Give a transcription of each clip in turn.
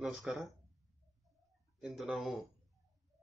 ನಮಸ್ಕಾರ. ಇಂದು ನಾವು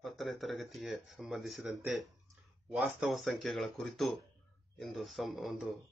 ಹತ್ತನೇ ತರಗತಿಗೆ ಸಂಬಂಧಿಸಿದಂತೆ ವಾಸ್ತವ ಸಂಖ್ಯೆಗಳ ಕುರಿತು ಇಂದು ಸಂ- ಒಂದು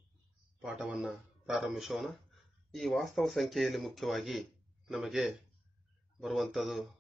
ಪಾಠವನ್ನು ಪ್ರಾರಂಭಿಸೋಣ. ಈ ವಾಸ್ತವ ಸಂಖ್ಯೆಯಲ್ಲಿ ಮುಖ್ಯವಾಗಿ ನಮಗೆ ಬರುವಂಥದ್ದು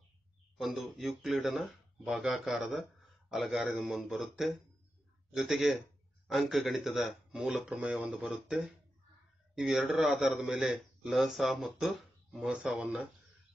ಒಂದು ಯುಕ್ಲಿಡನ ಭಾಗಾಕಾರದ ಅಲಗಾರಿದಮ್ ಒಂದು ಬರುತ್ತೆ. ಜೊತೆಗೆ ಅಂಕಗಣಿತದ ಮೂಲ ಪ್ರಮೇಯ ಒಂದು ಬರುತ್ತೆ. ಇವೆರಡರ ಆಧಾರದ ಮೇಲೆ ಲಸ ಮತ್ತು ಮಸವನ್ನ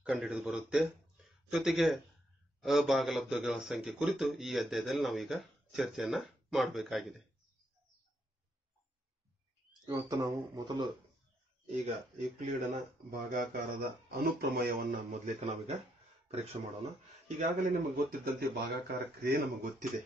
ಕಂಡುಹಿಡಿದು ಬರುತ್ತೆ. ಜೊತೆಗೆ ಅಭಾಗಲಬ್ಧಗಳ ಸಂಖ್ಯೆ ಕುರಿತು ಈ ಅಧ್ಯಾಯದಲ್ಲಿ ನಾವೀಗ ಚರ್ಚೆಯನ್ನ ಮಾಡಬೇಕಾಗಿದೆ. ಇವತ್ತು ನಾವು ಮೊದಲು ಈಗ ಯುಕ್ಲಿಡನ ಭಾಗಾಕಾರದ ಅನುಪ್ರಮೇಯವನ್ನ ಮೊದಲೇಕ ನಾವೀಗ ಪರೀಕ್ಷೆ ಮಾಡೋಣ. ಈಗಾಗಲೇ ನಿಮಗೆ ಗೊತ್ತಿದ್ದಂತೆ ಭಾಗಾಕಾರ ಕ್ರಿಯೆ ನಮಗೆ ಗೊತ್ತಿದೆ.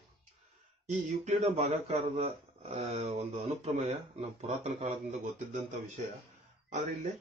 ಈ ಯುಕ್ಲಿಡ ಭಾಗಾಕಾರದ ಒಂದು ಅನುಪ್ರಮೇಯ ನಮ್ಮ ಪುರಾತನ ಕಾಲದಿಂದ ಗೊತ್ತಿದ್ದಂತ ವಿಷಯ. ಆದ್ರೆ ಇಲ್ಲಿ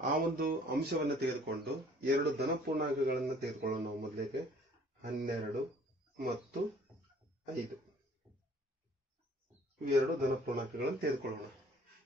ಆ ಒಂದು ಅಂಶವನ್ನು ತೆಗೆದುಕೊಂಡು ಎರಡು ಧನ ಪೂರ್ಣಾಂಕಗಳನ್ನು ತೆಗೆದುಕೊಳ್ಳೋಣ ನಾವು ಮೊದಲಿಗೆ. ಹನ್ನೆರಡು ಮತ್ತು ಐದು. ಇವೆರಡು ಧನ ಪೂರ್ಣಾಂಕಗಳನ್ನು ತೆಗೆದುಕೊಳ್ಳೋಣ.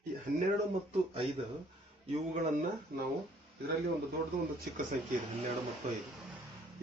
ಈ ಹನ್ನೆರಡು ಮತ್ತು ಐದು, ಇವುಗಳನ್ನ ನಾವು ಇದರಲ್ಲಿ ಒಂದು ದೊಡ್ಡದು ಒಂದು ಚಿಕ್ಕ ಸಂಖ್ಯೆ ಇದೆ, ಹನ್ನೆರಡು ಮತ್ತು ಐದು.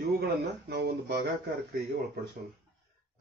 ಇವುಗಳನ್ನ ನಾವು ಒಂದು ಭಾಗಾಕಾರ ಕ್ರಿಯೆಗೆ ಒಳಪಡಿಸೋಣ.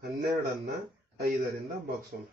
ಹನ್ನೆರಡನ್ನ ಐದರಿಂದ ಭಾಗಿಸೋಣ.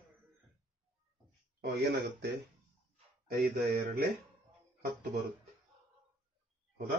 ಅವಾಗ ಏನಾಗುತ್ತೆ? ಐದ ಎರಡಲೆ ಹತ್ತು ಬರುತ್ತೆ. ಹೌದಾ?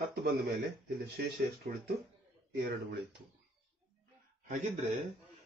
ಹತ್ತು ಬಂದ ಮೇಲೆ ಇಲ್ಲಿ ಶೇಷ ಎಷ್ಟು ಉಳಿತು? ಎರಡು ಉಳಿತು. ಹಾಗಿದ್ರೆ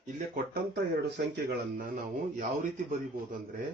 ಇಲ್ಲಿ ಕೊಟ್ಟಂತ ಎರಡು ಸಂಖ್ಯೆಗಳನ್ನ ನಾವು ಯಾವ ರೀತಿ ಬರೀಬಹುದು ಅಂದ್ರೆ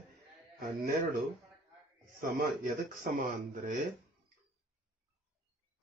ಹನ್ನೆರಡು ಸಮ, ಎದಕ್ ಸಮ ಅಂದ್ರೆ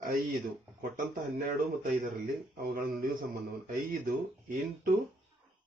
ಐದು. ಕೊಟ್ಟಂತ ಹನ್ನೆರಡು ಮತ್ತು ಐದರಲ್ಲಿ ಅವುಗಳನ್ನು ನೀವು ಸಂಬಂಧವನ್ನು ಐದು ಇಂಟು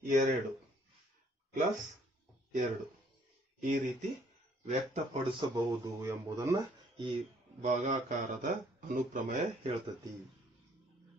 ಎರಡು ಪ್ಲಸ್ ಎರಡು ಈ ರೀತಿ ವ್ಯಕ್ತಪಡಿಸಬಹುದು ಎಂಬುದನ್ನ ಈ ಭಾಗಾಕಾರದ ಅನುಪ್ರಮೇಯ ಹೇಳ್ತತಿ.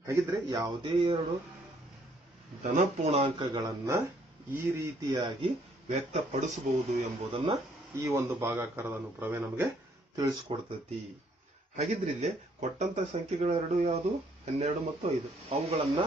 ಹಾಗಿದ್ರೆ ಯಾವುದೇ ಎರಡು ಧನ ಪೂರ್ಣಾಂಕಗಳನ್ನ ಈ ರೀತಿಯಾಗಿ ವ್ಯಕ್ತಪಡಿಸಬಹುದು ಎಂಬುದನ್ನ ಈ ಒಂದು ಭಾಗಾಕಾರದ ಅನುಪ್ರಮೇಯ ನಮಗೆ ತಿಳಿಸ್ಕೊಡ್ತತಿ. ಹಾಗಿದ್ರೆ ಇಲ್ಲಿ ಕೊಟ್ಟಂತ ಸಂಖ್ಯೆಗಳೆರಡು ಯಾವುದು? ಹನ್ನೆರಡು ಮತ್ತು ಐದು. ಅವುಗಳನ್ನ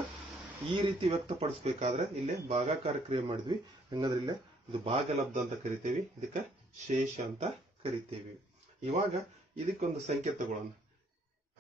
ಈ ರೀತಿ ವ್ಯಕ್ತಪಡಿಸಬೇಕಾದ್ರೆ ಇಲ್ಲಿ ಭಾಗಾಕಾರ ಕ್ರಿಯೆ ಮಾಡಿದ್ವಿ. ಹಂಗಂದ್ರೆ ಇಲ್ಲಿ ಇದು ಭಾಗಲಬ್ಧ ಅಂತ ಕರಿತೇವಿ. ಇದಕ್ಕೆ ಶೇಷ ಅಂತ ಕರಿತೇವೆ. ಇವಾಗ ಇದಕ್ಕೊಂದು ಸಂಖ್ಯೆ ತಗೊಳ್ಳೋಣ.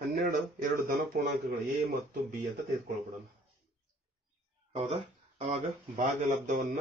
ಹನ್ನೆರಡು, ಎರಡು ಧನ ಪೂರ್ಣಾಂಕಗಳು ಎ ಮತ್ತು ಬಿ ಅಂತ ತೆಗೆದುಕೊಳ್ಬಿಡೋಣ. ಹೌದಾ? ಅವಾಗ ಭಾಗಲಬ್ಧವನ್ನ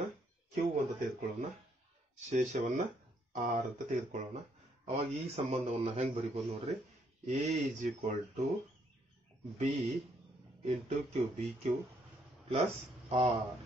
ಕ್ಯೂ ಅಂತ ತೆಗೆದುಕೊಳ್ಳೋಣ. ಶೇಷವನ್ನ ಆರ್ ಅಂತ ತೆಗೆದುಕೊಳ್ಳೋಣ. ಅವಾಗ ಈ ಸಂಬಂಧವನ್ನ ಹೆಂಗ್ ಬರಿಬೋದು ನೋಡ್ರಿ. A is equal to B into Q, B Q plus R.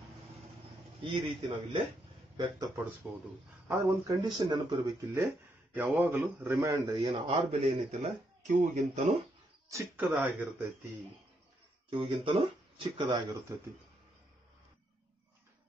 ಈ ರೀತಿ ನಾವಿಲ್ಲೇ ವ್ಯಕ್ತಪಡಿಸಬಹುದು ಆದ್ರೆ ಒಂದು ಕಂಡೀಷನ್ ನೆನಪಿರ್ಬೇಕಿಲ್ಲೇ. ಯಾವಾಗಲೂ ರಿಮ್ಯಾಂಡ್ ಏನು ಆರ್ ಬೆಲೆ ಏನೈತಿಲ್ಲ ಕ್ಯೂಗಿಂತನೂ ಚಿಕ್ಕದಾಗಿರ್ತೈತಿ. ಕ್ಯೂಗಿಂತನೂ ಚಿಕ್ಕದಾಗಿರ್ತೈತಿ.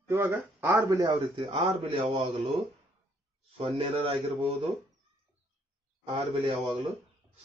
ಇವಾಗ ಆರ್ ಬೆಲೆ ಯಾವ ರೀತಿ? ಆರ್ ಬೆಲೆ ಯಾವಾಗಲೂ ಸೊನ್ನೆರಾಗಿರ್ಬೋದು ಆರ್ ಬೆಲೆ ಯಾವಾಗಲೂ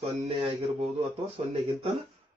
ಸೊನ್ನೆ ಆಗಿರ್ಬೋದು ಅಥವಾ ಸೊನ್ನೆಗಿಂತ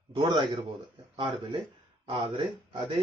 ದೊಡ್ಡದಾಗಿರ್ಬೋದು ಆರ್ ಬೆಲೆ. ಆದರೆ ಅದೇ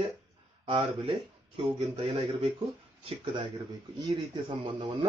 ಆರ್ ಬೆಲೆ ಕ್ಯೂಗಿಂತ ಏನಾಗಿರ್ಬೇಕು? ಚಿಕ್ಕದಾಗಿರ್ಬೇಕು. ಈ ರೀತಿಯ ಸಂಬಂಧವನ್ನ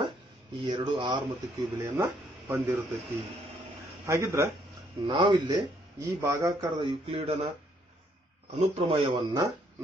ಈ ಎರಡು ಆರ್ ಮತ್ತು ಕ್ಯೂ ಬೆಲೆಯನ್ನ ಹೊಂದಿರುತ್ತೈತಿ ಹಾಗಿದ್ರೆ ನಾವಿಲ್ಲಿ ಈ ಭಾಗಾಕಾರದ ಯುಕ್ಲಿಡನ ಅನುಪ್ರಮೇಯವನ್ನ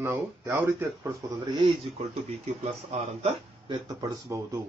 ನಾವು ಯಾವ ರೀತಿ ವ್ಯಕ್ತಪಡಿಸಬಹುದು ಅಂದ್ರೆ A is equal to B Q plus R ಅಂತ ವ್ಯಕ್ತಪಡಿಸಬಹುದು.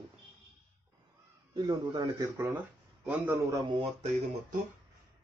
ಇಲ್ಲಿ ಒಂದು ಉದಾಹರಣೆ ತೆಗೆದುಕೊಳ್ಳೋಣ. ಒಂದು ನೂರ ಮೂವತ್ತೈದು ಮತ್ತು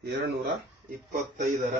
ಎರಡ್ನೂರ ಇಪ್ಪತ್ತೈದರ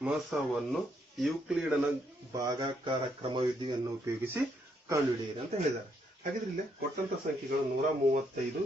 ಮಸವನ್ನು ಯುಕ್ಲಿಡನ ಭಾಗಾಕಾರ ಕ್ರಮವಿಧಿಯನ್ನು ಉಪಯೋಗಿಸಿ ಕಂಡುಹಿಡಿಯಿರಿ ಅಂತ ಹೇಳಿದ್ದಾರೆ. ಹಾಗಿದ್ರೆ ಇಲ್ಲಿ ಕೊಟ್ಟಂತ ಸಂಖ್ಯೆಗಳು ನೂರ ಮೂವತ್ತೈದು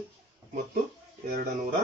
ಮತ್ತು ಎರಡು ನೂರ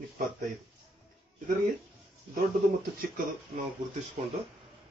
ಇಪ್ಪತ್ತೈದು. ಇದರಲ್ಲಿ ದೊಡ್ಡದು ಮತ್ತು ಚಿಕ್ಕದು ನಾವು ಗುರುತಿಸಿಕೊಂಡು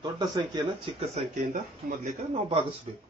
ದೊಡ್ಡ ಸಂಖ್ಯೆಯನ್ನ ಚಿಕ್ಕ ಸಂಖ್ಯೆಯಿಂದ ಮೊದಲಿಗೆ ನಾವು ಭಾಗಿಸಬೇಕು.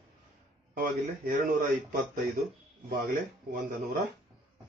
ಅವಾಗಿಲ್ಲ ಎರಡುನೂರ ಇಪ್ಪತ್ತೈದು ಬಾಗಲೆ ಒಂದ ನೂರ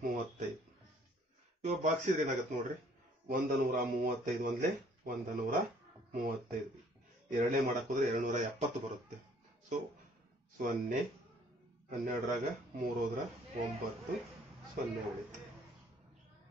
ಮೂವತ್ತೈದು. ಇವಾಗ ಭಾಗಿಸಿದ್ರೆ ಏನಾಗತ್ತೆ ನೋಡ್ರಿ? ಒಂದ ನೂರ ಮೂವತ್ತೈದು ಒಂದ್ಲೆ ಒಂದ ನೂರ ಮೂವತ್ತೈದು. ಎರಡನೇ ಮಾಡಕ್ ಹೋದ್ರೆ ಎರಡು ನೂರ ಎಪ್ಪತ್ತು ಬರುತ್ತೆ. ಸೊ ಸೊನ್ನೆ, ಹನ್ನೆರಡರಾಗ ಮೂರು ಹೋದ್ರ ಒಂಬತ್ತು, ಸೊನ್ನೆ ಉಳಿತು.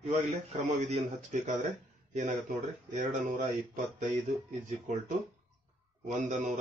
ಇವಾಗಲೇ ಕ್ರಮವಿಧಿಯನ್ನು ಹಚ್ಚಬೇಕಾದ್ರೆ ಏನಾಗತ್ತೆ ನೋಡ್ರಿ? ಎರಡು ನೂರ ಇಪ್ಪತ್ತೈದು ಇಸ್ ಈಕ್ವಲ್ ಟು ಒಂದು ನೂರ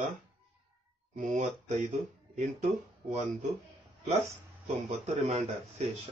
ಮೂವತ್ತೈದು ಇಂಟು ಒಂದು ಪ್ಲಸ್ ತೊಂಬತ್ತು ರಿಮೈಂಡರ್ ಶೇಷ.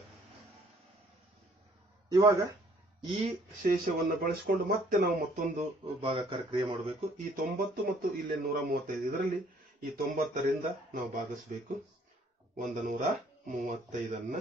ಇವಾಗ ಈ ಶೇಷವನ್ನು ಬಳಸಿಕೊಂಡು ಮತ್ತೆ ನಾವು ಮತ್ತೊಂದು ಭಾಗಾಕಾರ ಕ್ರಿಯೆ ಮಾಡಬೇಕು. ಈ ತೊಂಬತ್ತು ಮತ್ತು ಇಲ್ಲಿ ನೂರ ಮೂವತ್ತೈದು. ಇದರಲ್ಲಿ ಈ ತೊಂಬತ್ತರಿಂದ ನಾವು ಭಾಗಿಸ್ಬೇಕು. ಒಂದು ನೂರ ಮೂವತ್ತೈದನ್ನ.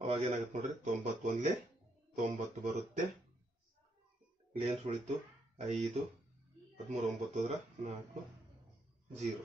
ಅವಾಗ ಏನಾಗುತ್ತೆ ನೋಡ್ರಿ? ತೊಂಬತ್ತೊಂದ್ಲೆ ತೊಂಬತ್ತು ಬರುತ್ತೆ. ಲೇನ್ಸ್ ಉಳಿತು ಐದು. ಹದಿಮೂರು, ಒಂಬತ್ತು ಹೋದ್ರ ನಾಲ್ಕು, ಜೀರೋ.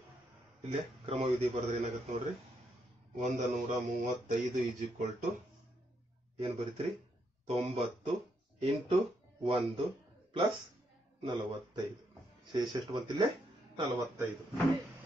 ಇಲ್ಲೇ ಕ್ರಮವಿಧಿ ಬರೆದ್ರೆ ಏನಾಗತ್ತೆ ನೋಡ್ರಿ? ಒಂದ ನೂರ ಮೂವತ್ತೈದು ಈಜ್ ಈಕ್ವಲ್ ಟು ಏನು ಬರೀತ್ರಿ? ತೊಂಬತ್ತು ಇಂಟು ಒಂದು ಪ್ಲಸ್ ನಲವತ್ತೈದು. ಶೇಷ ಎಷ್ಟು ಬಂತಿಲ್ಲೇ? ನಲವತ್ತೈದು.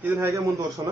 ಇದನ್ನ ಹೇಗೆ ಮುಂದುವರ್ಸೋಣ?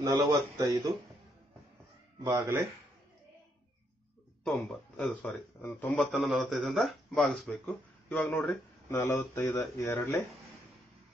ನಲವತ್ತೈದು ಬಾಗಲೆ ತೊಂಬತ್ತು, ಅದು ಸಾರಿ ತೊಂಬತ್ತನ್ನ ನಲವತ್ತೈದರಿಂದ ಭಾಗಿಸ್ಬೇಕು. ಇವಾಗ ನೋಡ್ರಿ, ನಲವತ್ತೈದ ಎರಡಲೆ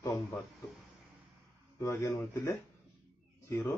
ತೊಂಬತ್ತು. ಇವಾಗ ಏನು ಉಳಿತಿಲ್ಲ ಜೀರೋ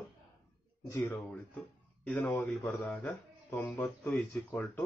ಜೀರೋ ಉಳಿತು. ಇದನ್ನ ಅವಾಗ ಇಲ್ಲಿ ಬರೆದಾಗ ತೊಂಬತ್ತು ಇಸ್ ಈಕ್ವಲ್ ಟು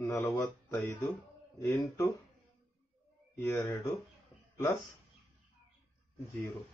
ನಲವತ್ತೈದು ಎಂಟು ಎರಡು ಪ್ಲಸ್ ಜೀರೋ.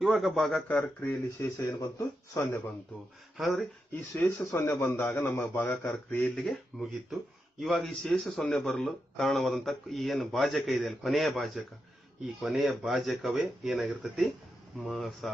ಇವಾಗ ಭಾಗಾಕಾರ ಕ್ರಿಯೆಯಲ್ಲಿ ಶೇಷ ಏನು ಬಂತು? ಸೊನ್ನೆ ಬಂತು. ಹಾಗಾದ್ರೆ ಈ ಶೇಷ ಸೊನ್ನೆ ಬಂದಾಗ ನಮ್ಮ ಭಾಗಾಕಾರ ಕ್ರಿಯೆಯಲ್ಲಿಗೆ ಮುಗೀತು. ಇವಾಗ ಈ ಶೇಷ ಸೊನ್ನೆ ಬರಲು ಕಾರಣವಾದಂತ ಈ ಏನು ಭಾಜಕ ಇದೆ ಅಲ್ಲಿ, ಕೊನೆಯ ಭಾಜಕ. ಈ ಕೊನೆಯ ಭಾಜಕವೇ ಏನಾಗಿರ್ತತಿ? ಮಾಸ.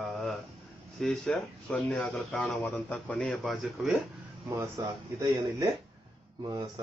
ಶೇಷ ಸೊನ್ನೆ ಆಗಲು ಕಾರಣವಾದಂತ ಕೊನೆಯ ಭಾಜಕವೇ ಮಾಸ. ಇದೇ ಏನಿಲ್ಲೇ? ಮಾಸ.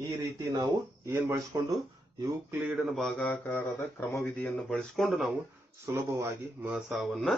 ಈ ರೀತಿ ನಾವು ಏನ್ ಬಳಸ್ಕೊಂಡು? ಯೂಕ್ಲಿಡನ ಭಾಗಾಕಾರದ ಕ್ರಮವಿಧಿಯನ್ನು ಬಳಸಿಕೊಂಡು ನಾವು ಸುಲಭವಾಗಿ ಮಸಾವನ್ನ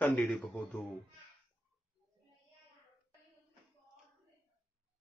ಕಂಡುಹಿಡಿಯಬಹುದು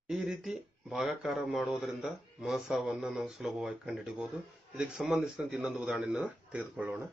ಈ ರೀತಿ ಭಾಗಾಕಾರ ಮಾಡೋದ್ರಿಂದ ಮಹಸಾವನ್ನ ನಾವು ಸುಲಭವಾಗಿ ಕಂಡುಹಿಡಿಯಬಹುದು ಇದಕ್ಕೆ ಸಂಬಂಧಿಸಿದಂತೆ ಇನ್ನೊಂದು ಉದಾಹರಣೆಯನ್ನು ತೆಗೆದುಕೊಳ್ಳೋಣ.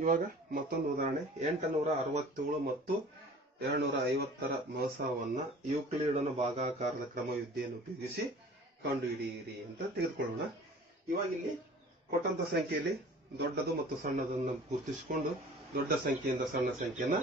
ಇವಾಗ ಮತ್ತೊಂದು ಉದಾಹರಣೆ. ಎಂಟುನೂರ ಅರವತ್ತೇಳು ಮತ್ತು ಎರಡ್ನೂರ ಐವತ್ತರ ಮಹಸಾವನ್ನ ಯೂಕ್ಲಿಡನ ಭಾಗಾಕಾರದ ಕ್ರಮವಿದ್ಯೆಯನ್ನು ಉಪಯೋಗಿಸಿ ಕಂಡುಹಿಡಿಯಿರಿ ಅಂತ ತೆಗೆದುಕೊಳ್ಳೋಣ. ಇವಾಗ ಇಲ್ಲಿ ಕೊಟ್ಟಂತ ಸಂಖ್ಯೆಯಲ್ಲಿ ದೊಡ್ಡದು ಮತ್ತು ಸಣ್ಣದನ್ನು ಗುರುತಿಸಿಕೊಂಡು ದೊಡ್ಡ ಸಂಖ್ಯೆಯಿಂದ ಸಣ್ಣ ಸಂಖ್ಯೆಯನ್ನ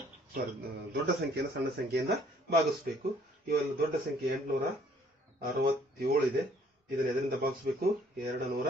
ದೊಡ್ಡ ಸಂಖ್ಯೆಯನ್ನು ಸಣ್ಣ ಸಂಖ್ಯೆಯಿಂದ ಭಾಗಿಸ್ಬೇಕು. ಇವಾಗ ದೊಡ್ಡ ಸಂಖ್ಯೆ ಎಂಟುನೂರ ಅರವತ್ತೇಳು ಇದೆ. ಇದನ್ನ ಎದರಿಂದ ಭಾಗಿಸ್ಬೇಕು? ಎರಡು ನೂರ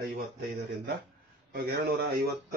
ಐವತ್ತೈದರಿಂದ. ಇವಾಗ ಎರಡು ನೂರ ಐವತ್ತ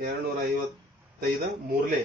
ಎರಡು ನೂರ ಐವತ್ತೈದ ಮೂರ್ಲೆ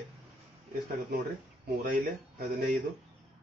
ಎಷ್ಟಾಗುತ್ತೆ ನೋಡ್ರಿ? ಮೂರೈಲೆ, ಹದಿನೈದು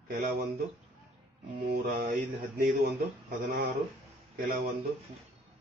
ಕೆಲವೊಂದು ಮೂರ ಐದು ಹದಿನೈದು ಒಂದು, ಹದಿನಾರು, ಕೆಲವೊಂದು,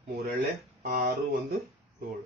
ಮೂರೆಳೆ, ಆರು, ಒಂದು, ಏಳು.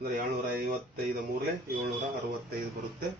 ಅಂದ್ರೆ ಏಳ್ನೂರ ಐವತ್ತೈದು ಮೂರಲೆ ಏಳ್ನೂರ ಅರವತ್ತೈದು ಬರುತ್ತೆ.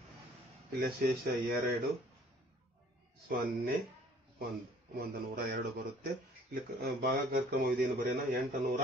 ಇಲ್ಲೇ ಶೇಷ ಎರಡು, ಸೊನ್ನೆ, ಒಂದು ಒಂದು ನೂರ ಎರಡು ಬರುತ್ತೆ. ಇಲ್ಲಿ ಕ- ಭಾಗಾಕಾರ ಕ್ರಮ ಇದೇನು ಬರೆಯೋಣ. ಎಂಟು ನೂರ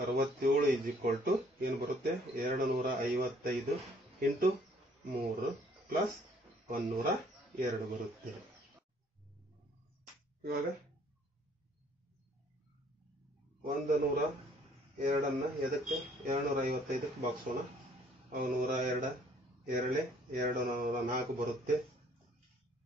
ಅರವತ್ತೇಳು ಇಸ್ ಈಕ್ವಲ್ ಟು ಏನು ಬರುತ್ತೆ? ಎರಡು ನೂರ ಐವತ್ತೈದು ಇಂಟು ಮೂರು ಪ್ಲಸ್ ಒಂದೂರ ಎರಡು ಬರುತ್ತೆ. ಇವಾಗ ಒಂದು ನೂರ ಎರಡನ್ನ ಎದಕ್ಕೆ? ಎರಡ್ನೂರ ಐವತ್ತೈದಕ್ಕೆ ಬಾಗಿಸೋಣ ಅವು ನೂರ ಎರಡ, ಎರಳೆ, ಎರಡು ನೂರ ನಾಲ್ಕು ಬರುತ್ತೆ.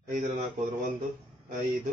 ಐದರ ನಾಲ್ಕು ಹೋದ್ರೆ ಒಂದು, ಐದು,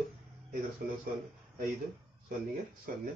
ಐದರ ಸೊನ್ನೆ ಸೊನ್ನೆ, ಐದು, ಸೊನ್ನೆಗೆ ಸೊನ್ನೆ.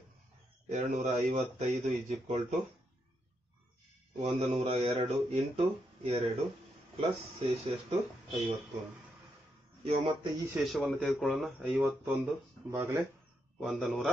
ಎರಡು ನೂರ ಐವತ್ತೈದು ಇಸ್ ಈಕ್ವಲ್ ಟು ಒಂದು ನೂರ ಎರಡು ಇಂಟು ಎರಡು ಪ್ಲಸ್ ಶೇಷ ಎಷ್ಟು ಐವತ್ತೊಂದು. ಇವಾಗ ಮತ್ತೆ ಈ ಶೇಷವನ್ನು ತೆಗೆದುಕೊಳ್ಳೋಣ. ಐವತ್ತೊಂದು ಬಾಗಲೆ ಒಂದು ನೂರ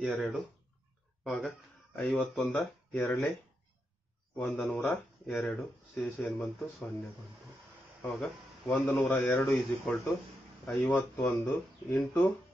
ಎರಡು. ಆಗ ಐವತ್ತೊಂದ ಎರಡೇ ಒಂದು ನೂರ ಎರಡು. ಶೇಷ ಏನು ಬಂತು? ಸೊನ್ನೆ ಬಂತು. ಆವಾಗ ಒಂದು ನೂರ ಎರಡು ಈಸ್ ಈಕ್ವಲ್ ಟು ಐವತ್ತೊಂದು ಇಂಟು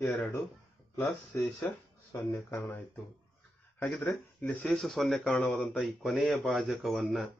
ಎರಡು ಪ್ಲಸ್ ಶೇಷ ಸೊನ್ನೆ ಕಾರಣ ಆಯಿತು. ಹಾಗಿದ್ರೆ ಇಲ್ಲಿ ಶೇಷ ಸೊನ್ನೆ ಕಾರಣವಾದಂಥ ಈ ಕೊನೆಯ ಭಾಜಕವನ್ನು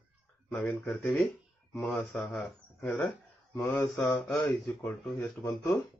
ನಾವೇನು ಕರಿತೀವಿ? ಮಹಾಸಹ ಹಾಗಾದ್ರೆ ಮಸಹ ಇಸ್ ಈಕ್ವಲ್ ಟು ಎಷ್ಟು ಬಂತು?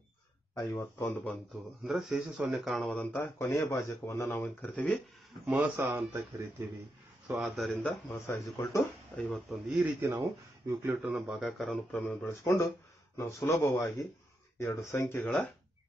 ಐವತ್ತೊಂದು ಬಂತು. ಅಂದ್ರೆ ಶೇಷ ಸೊನ್ನೆ ಕಾರಣವಾದಂತ ಕೊನೆಯ ಭಾಜಕವನ್ನ ನಾವು ಕರಿತೀವಿ? ಮಸ ಅಂತ ಕರಿತೀವಿ. ಸೊ ಆದ್ದರಿಂದ ಮಸ ಇಸ್ ಈಕ್ವಲ್ ಟು ಐವತ್ತೊಂದು. ಈ ರೀತಿ ನಾವು ಯೂಕ್ಲಿಟನ ಭಾಗಾಕಾರ ಪ್ರಮೇಯ ಬಳಸಿಕೊಂಡು ನಾವು ಸುಲಭವಾಗಿ ಎರಡು ಸಂಖ್ಯೆಗಳ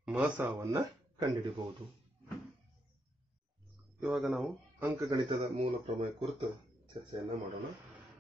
ಮಸವನ್ನ ಕಂಡುಹಿಡಿಬಹುದು. ಇವಾಗ ನಾವು ಅಂಕಗಣಿತದ ಮೂಲ ಪ್ರಮೇಯ ಕುರಿತು ಚರ್ಚೆಯನ್ನ ಮಾಡೋಣ.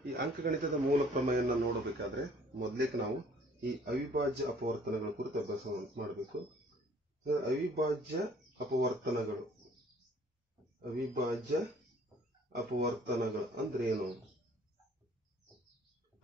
ಈ ಅಂಕಗಣಿತದ ಮೂಲ ಪ್ರಮೇಯವನ್ನು ನೋಡಬೇಕಾದ್ರೆ ಮೊದಲಿಗೆ ನಾವು ಈ ಅವಿಭಾಜ್ಯ ಅಪವರ್ತನಗಳ ಕುರಿತು ಅಭ್ಯಾಸ ಮಾಡಬೇಕು. ಅವಿಭಾಜ್ಯ ಅಪವರ್ತನಗಳು. ಅವಿಭಾಜ್ಯ ಅಪವರ್ತನಗಳು ಅಂದ್ರೆ ಏನು?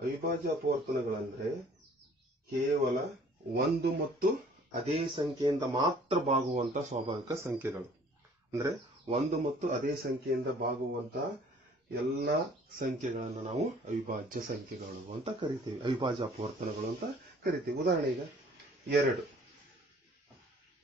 ಅವಿಭಾಜ್ಯ ಅಪವರ್ತನಗಳಂದ್ರೆ ಕೇವಲ ಒಂದು ಮತ್ತು ಅದೇ ಸಂಖ್ಯೆಯಿಂದ ಮಾತ್ರ ಭಾಗುವಂತ ಸ್ವಾಭಾವಿಕ ಸಂಖ್ಯೆಗಳು. ಅಂದ್ರೆ ಒಂದು ಮತ್ತು ಅದೇ ಸಂಖ್ಯೆಯಿಂದ ಬಾಗುವಂತ ಎಲ್ಲ ಸಂಖ್ಯೆಗಳನ್ನು ನಾವು ಅವಿಭಾಜ್ಯ ಸಂಖ್ಯೆಗಳು ಅಂತ ಕರಿತೀವಿ. ಅವಿಭಾಜ್ಯ ಅಪವರ್ತನಗಳು ಅಂತ ಕರಿತೀವಿ. ಉದಾಹರಣೆಗೆ ಎರಡು.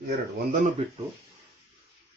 ಎರಡು. ಒಂದನ್ನು ಬಿಟ್ಟು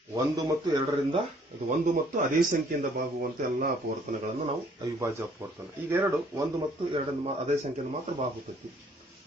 ಒಂದು ಮತ್ತು ಎರಡರಿಂದ ಅದು ಒಂದು ಮತ್ತು ಅದೇ ಸಂಖ್ಯೆಯಿಂದ ಬಾಗುವಂತ ಎಲ್ಲ ಅಪವರ್ತನಗಳನ್ನು ನಾವು ಅವಿಭಾಜ್ಯ ಅಪವರ್ತನ. ಈಗ ಎರಡು, ಒಂದು ಮತ್ತು ಎರಡರಿಂದ ಅದೇ ಸಂಖ್ಯೆಯನ್ನು ಮಾತ್ರ ಬಾಗುತ್ತೈತಿ.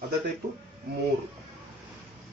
ಅದೇ ಟೈಪ್ ಮೂರು.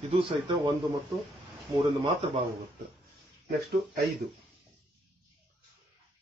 ಇದು ಸಹಿತ ಒಂದು ಮತ್ತು ಮೂರಿಂದ ಮಾತ್ರ ಬಾಗುತ್ತೆ. ನೆಕ್ಸ್ಟ್ ಐದು.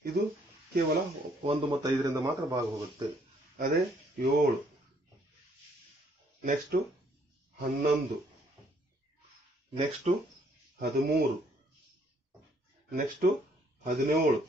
ಇದು ಕೇವಲ ಒಂದು ಮತ್ತು ಐದರಿಂದ ಮಾತ್ರ ಭಾಗ ಹೋಗುತ್ತೆ. ಅದೇ ಏಳು. ನೆಕ್ಸ್ಟು ಹನ್ನೊಂದು. ನೆಕ್ಸ್ಟು ಹದಿಮೂರು. ನೆಕ್ಸ್ಟು ಹದಿನೇಳು.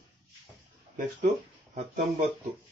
ನೆಕ್ಸ್ಟು ಹತ್ತೊಂಬತ್ತು.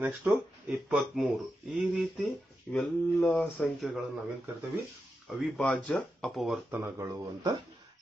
ನೆಕ್ಸ್ಟು ಇಪ್ಪತ್ಮೂರು. ಈ ರೀತಿ ಇವೆಲ್ಲ ಸಂಖ್ಯೆಗಳನ್ನು ನಾವೇನು ಕರಿತೀವಿ? ಅವಿಭಾಜ್ಯ ಅಪವರ್ತನಗಳು ಅಂತ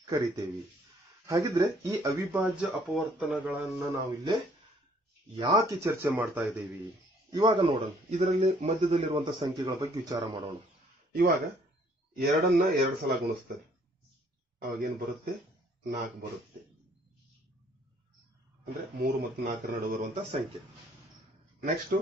ಕರಿತೀವಿ. ಹಾಗಿದ್ರೆ ಈ ಅವಿಭಾಜ್ಯ ಅಪವರ್ತನಗಳನ್ನು ನಾವಿಲ್ಲೇ ಯಾಕೆ ಚರ್ಚೆ ಮಾಡ್ತಾ ಇದ್ದೀವಿ? ಇವಾಗ ನೋಡೋಣ. ಇದರಲ್ಲಿ ಮಧ್ಯದಲ್ಲಿರುವಂತಹ ಸಂಖ್ಯೆಗಳ ಬಗ್ಗೆ ವಿಚಾರ ಮಾಡೋಣ. ಇವಾಗ ಎರಡನ್ನ ಎರಡು ಸಲ ಗುಣಿಸ್ತಾರೆ ಅವಾಗೇನು ಬರುತ್ತೆ? ನಾಲ್ಕು ಬರುತ್ತೆ. ಅಂದ್ರೆ ಮೂರು ಮತ್ತು ನಾಲ್ಕರ ನಡುವೆ ಬರುವಂತಹ ಸಂಖ್ಯೆ. ನೆಕ್ಸ್ಟ್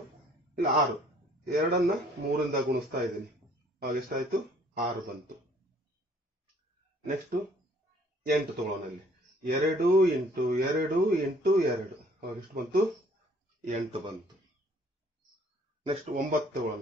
ಇಲ್ಲ, ಆರು. ಎರಡನ್ನ ಮೂರಿಂದ ಗುಣಿಸ್ತಾ ಇದ್ದೀನಿ. ಅವಾಗ ಎಷ್ಟಾಯ್ತು? ಆರು ಬಂತು. ನೆಕ್ಸ್ಟ್ ಎಂಟು ತಗೊಳ್ಳೋಣ ಅಲ್ಲಿ. ಎರಡು ಎಂಟು ಎರಡು ಎಂಟು, ಎರಡು. ಅವಾಗ ಎಷ್ಟು ಬಂತು? ಎಂಟು ಬಂತು. ನೆಕ್ಸ್ಟ್ ಒಂಬತ್ತು ತಗೊಳ್ಳೋಣ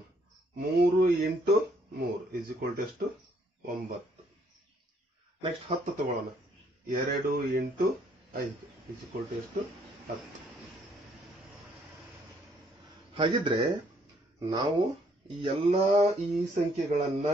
ಮೂರು ಇಂಟು ಮೂರು ಇಸ್ ಈಕ್ವಲ್ ಟು ಎಷ್ಟು? ಒಂಬತ್ತು. ನೆಕ್ಸ್ಟ್ ಹತ್ತು ತಗೊಳ್ಳೋಣ. ಎರಡು ಇಂಟು ಐದು ಇಸ್ ಈಕ್ವಲ್ ಟು ಎಷ್ಟು? ಹತ್ತು. ಹಾಗಿದ್ರೆ ನಾವು ಈ ಎಲ್ಲಾ ಈ ಸಂಖ್ಯೆಗಳನ್ನ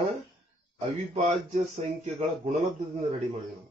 ಅವಿಭಾಜ್ಯ ಸಂಖ್ಯೆಗಳ ಗುಣಲಬ್ಧದಿಂದ ರೆಡಿ ಮಾಡಿದ್ವಿ.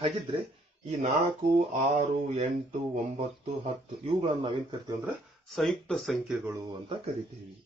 ಹಾಗಿದ್ರೆ ಈ ನಾಲ್ಕು, ಆರು, ಎಂಟು, ಒಂಬತ್ತು, ಹತ್ತು ಇವುಗಳನ್ನ ನಾವೇನ್ ಕರಿತೀವಿ ಅಂದ್ರೆ ಸಂಯುಕ್ತ ಸಂಖ್ಯೆಗಳು ಅಂತ ಕರಿತೀವಿ.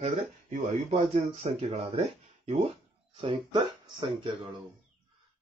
ಹಾಗಾದ್ರೆ ಇವು ಅವಿಭಾಜ್ಯ ಸಂಖ್ಯೆಗಳಾದ್ರೆ ಇವು ಸಂಯುಕ್ತ ಸಂಖ್ಯೆಗಳು.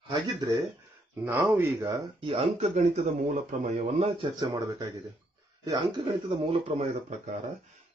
ಹಾಗಿದ್ರೆ ನಾವೀಗ ಈ ಅಂಕಗಣಿತದ ಮೂಲ ಪ್ರಮೇಯವನ್ನ ಚರ್ಚೆ ಮಾಡಬೇಕಾಗಿದೆ. ಈ ಅಂಕಗಣಿತದ ಮೂಲ ಪ್ರಮೇಯದ ಪ್ರಕಾರ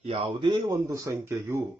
ಯಾವುದೇ ಒಂದು ಸಂಖ್ಯೆಯು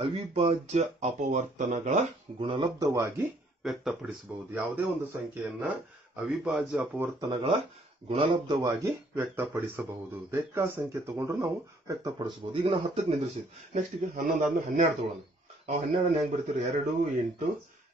ಅವಿಭಾಜ್ಯ ಅಪವರ್ತನಗಳ ಗುಣಲಬ್ಧವಾಗಿ ವ್ಯಕ್ತಪಡಿಸಬಹುದು. ಯಾವುದೇ ಒಂದು ಸಂಖ್ಯೆಯನ್ನ ಅವಿಭಾಜ್ಯ ಅಪವರ್ತನಗಳ ಗುಣಲಬ್ಧವಾಗಿ ವ್ಯಕ್ತಪಡಿಸಬಹುದು. ಬೇಕಾ ಸಂಖ್ಯೆ ತಗೊಂಡ್ರೆ ನಾವು ವ್ಯಕ್ತಪಡಿಸಬಹುದು. ಈಗ ನಾವು ಹತ್ತಕ್ಕೆ ನಿಂದ್ರಿಸಿದ್ವಿ ನೆಕ್ಸ್ಟ್ ಈಗ ಹನ್ನೊಂದು ಆದ್ಮೇಲೆ ಹನ್ನೆರಡು ತಗೊಳ್ಳೋಣ. ಆ ಹನ್ನೆರಡನ್ನ ಹೆಂಗ್ ಬರ್ತೀರಿ ಎರಡು ಎಂಟು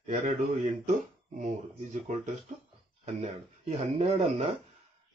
ಎರಡು ಎಂಟು ಮೂರು. ಈಸ್ ಈಕ್ವಲ್ ಟು ಹನ್ನೆರಡು. ಈ ಹನ್ನೆರಡನ್ನ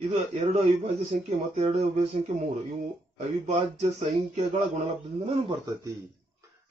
ಇದು ಎರಡು ಅವಿಭಾಜ್ಯ ಸಂಖ್ಯೆ ಮತ್ತೆ ಎರಡು ಅವಿಭಾಜ್ಯ ಸಂಖ್ಯೆ ಮೂರು. ಇವು ಅವಿಭಾಜ್ಯ ಸಂಖ್ಯೆಗಳ ಗುಣಲಬ್ಧದಿಂದನೇ ಬರ್ತೈತಿ.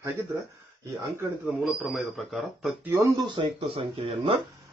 ಹಾಗಿದ್ರೆ ಈ ಅಂಕಣಿತದ ಮೂಲ ಪ್ರಮೇಯದ ಪ್ರಕಾರ ಪ್ರತಿಯೊಂದು ಸಂಯುಕ್ತ ಸಂಖ್ಯೆಯನ್ನ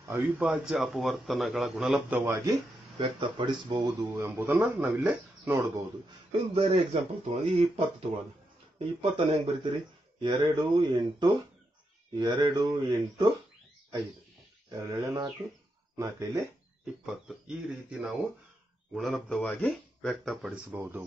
ಅವಿಭಾಜ್ಯ ಅಪವರ್ತನಗಳ ಗುಣಲಬ್ಧವಾಗಿ ವ್ಯಕ್ತಪಡಿಸಬಹುದು ಎಂಬುದನ್ನ ನಾವಿಲ್ಲಿ ನೋಡಬಹುದು. ಇನ್ನು ಬೇರೆ ಎಕ್ಸಾಂಪಲ್ ತಗೊಂಡು ಈ ಇಪ್ಪತ್ತು ತಗೊಳ್ಳೋಣ ಈ ಇಪ್ಪತ್ತನ್ನು ಹೆಂಗ್ ಬರೀತೀರಿ? ಎರಡು ಎಂಟು ಎರಡು ಎಂಟು ಐದು. ಎರಡೆಳೆ ನಾಲ್ಕು ನಾಲ್ಕೈಲಿ ಇಪ್ಪತ್ತು. ಈ ರೀತಿ ನಾವು ಗುಣಲಬ್ಧವಾಗಿ ವ್ಯಕ್ತಪಡಿಸಬಹುದು.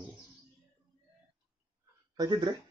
ಹಾಗಿದ್ರೆ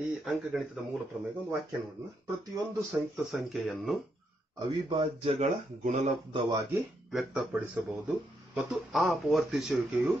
ಈ ಅಂಕಗಣಿತದ ಮೂಲ ಪ್ರಮೇಯದ ಒಂದು ವಾಕ್ಯ ನೋಡೋಣ ಪ್ರತಿಯೊಂದು ಸಂಯುಕ್ತ ಸಂಖ್ಯೆಯನ್ನು ಅವಿಭಾಜ್ಯಗಳ ಗುಣಲಬ್ಧವಾಗಿ ವ್ಯಕ್ತಪಡಿಸಬಹುದು ಮತ್ತು ಆ ಅಪವರ್ತಿಸುವಿಕೆಯು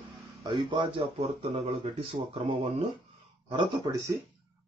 ಅವಿಭಾಜ್ಯ ಅಪವರ್ತನಗಳು ಘಟಿಸುವ ಕ್ರಮವನ್ನು ಹೊರತುಪಡಿಸಿ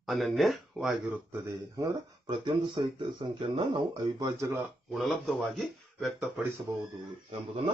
ಅನನ್ಯವಾಗಿರುತ್ತದೆ. ಅಂದ್ರೆ ಪ್ರತಿಯೊಂದು ಸಂಯುಕ್ತ ಸಂಖ್ಯೆಯನ್ನ ನಾವು ಅವಿಭಾಜ್ಯಗಳ ಗುಣಲಬ್ಧವಾಗಿ ವ್ಯಕ್ತಪಡಿಸಬಹುದು ಎಂಬುದನ್ನ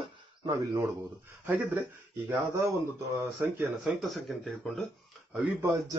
ನಾವಿಲ್ಲಿ ನೋಡಬಹುದು. ಹಾಗಿದ್ರೆ ಈಗ ಯಾವ್ದೋ ಒಂದು ಸಂಖ್ಯೆಯನ್ನ, ಸಂಯುಕ್ತ ಸಂಖ್ಯೆಯನ್ನು ತೆಗೆದುಕೊಂಡು ಅವಿಭಾಜ್ಯ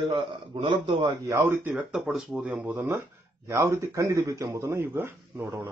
ಗುಣಲಬ್ಧವಾಗಿ ಯಾವ ರೀತಿ ವ್ಯಕ್ತಪಡಿಸಬಹುದು ಎಂಬುದನ್ನ ಯಾವ ರೀತಿ ಕಂಡುಹಿಡಿಬೇಕೆಂಬುದನ್ನ ಈಗ ನೋಡೋಣ.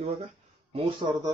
ಇವಾಗ ಮೂರ್ ಸಾವಿರದ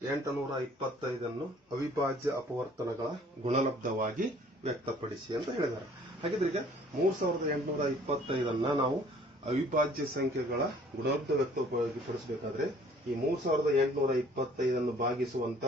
ಎಂಟುನೂರ ಇಪ್ಪತ್ತೈದನ್ನು ಅವಿಭಾಜ್ಯ ಅಪವರ್ತನಗಳ ಗುಣಲಬ್ಧವಾಗಿ ವ್ಯಕ್ತಪಡಿಸಿ ಅಂತ ಹೇಳಿದ್ದಾರೆ. ಹಾಗಿದ್ರೆ ಈಗ ಮೂರ್ ಸಾವಿರದ ಎಂಟುನೂರ ಇಪ್ಪತ್ತೈದನ್ನ ನಾವು ಅವಿಭಾಜ್ಯ ಸಂಖ್ಯೆಗಳ ಗುಣಲಬ್ಧ ವ್ಯಕ್ತಪಡಿಸಬೇಕಾದ್ರೆ ಈ ಮೂರ್ ಸಾವಿರದ ಎಂಟುನೂರ ಇಪ್ಪತ್ತೈದನ್ನು ಭಾಗಿಸುವಂತ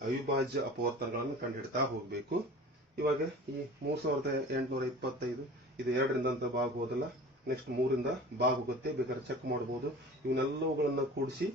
ಅವಿಭಾಜ್ಯ ಅಪವರ್ತನಗಳನ್ನು ಕಂಡುಹಿಡ್ತಾ ಹೋಗ್ಬೇಕು. ಇವಾಗ ಈ ಮೂರ್ ಸಾವಿರದ ಎಂಟುನೂರ ಇಪ್ಪತ್ತೈದು ಇದು ಎರಡರಿಂದ ಅಂತ ಭಾಗಬೋದಲ್ಲ ನೆಕ್ಸ್ಟ್ ಮೂರಿಂದ ಭಾಗ ಹೋಗುತ್ತೆ ಬೇಕಾದ್ರೆ ಚೆಕ್ ಮಾಡಬಹುದು ಇವನ್ನೆಲ್ಲವುಗಳನ್ನ ಕೂಡಿಸಿ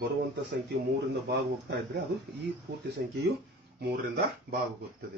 ಬರುವಂತ ಸಂಖ್ಯೆ ಮೂರಿಂದ ಭಾಗ ಹೋಗ್ತಾ ಇದ್ರೆ ಅದು ಈ ಪೂರ್ತಿ ಸಂಖ್ಯೆಯು ಮೂರರಿಂದ ಭಾಗ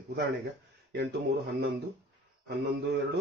ಉದಾಹರಣೆಗೆ ಎಂಟು, ಮೂರು, ಹನ್ನೊಂದು ಹನ್ನೊಂದು, ಎರಡು,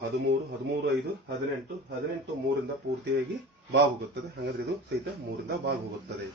ಹದಿಮೂರು ಹದಿಮೂರು, ಐದು, ಹದಿನೆಂಟು ಹದಿನೆಂಟು, ಮೂರಿಂದ ಪೂರ್ತಿಯಾಗಿ ಭಾಗ ಹೋಗುತ್ತದೆ ಹಾಗಾದ್ರೆ ಇದು ಸಹಿತ ಮೂರಿಂದ ಭಾಗ ಹೋಗುತ್ತದೆ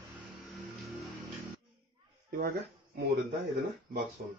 ಇವಾಗ ಮೂರಿಂದ ಇದನ್ನ ಭಾಗಿಸೋಣ.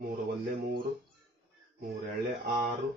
ಮೂರು, ಒಂದೇ ಮೂರು ಮೂರು ಎಳೆ ಆರು,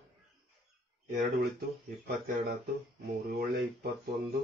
ಎರಡು ಉಳಿತು, ಇಪ್ಪತ್ತೆರಡು ಆಯ್ತು ಮೂರು ಏಳೆ ಇಪ್ಪತ್ತೊಂದು,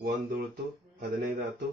ಒಂದು ಉಳಿತು, ಹದಿನೈದು ಆಯ್ತು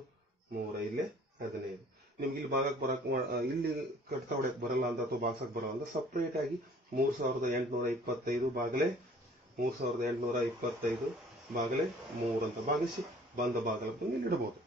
ಮೂರು ಇಲ್ಲೇ ಹದಿನೈದು. ನಿಮ್ಗೆ ಇಲ್ಲಿ ಭಾಗಕ್ಕೆ ಬರಕ್ ಇಲ್ಲಿ ಕಟ್ತಾ ಹೊಡ್ಯಕ್ ಬರಲ್ಲ ಅಂತ ಅಥವಾ ಭಾಗಸಕ್ ಬರಲ್ಲ ಅಂತ ಸಪ್ರೇಟ್ ಆಗಿ ಮೂರು ಸಾವಿರದ ಎಂಟುನೂರ ಇಪ್ಪತ್ತೈದು ಬಾಗಲೇ, ಮೂರು ಸಾವಿರದ ಎಂಟುನೂರ ಇಪ್ಪತ್ತೈದು ಬಾಗಲೇ, ಮೂರು ಅಂತ ಭಾಗಿಸಿ ಬಂದ ಬಾಗಲಕ್ಕೆ ಇಲ್ಲಿ ಇಡಬಹುದು.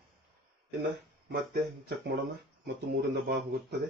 ಇನ್ನ ಮತ್ತೆ ಚೆಕ್ ಮಾಡೋಣ. ಮತ್ತು ಮೂರಿಂದ ಭಾಗ ಹೋಗುತ್ತದೆ.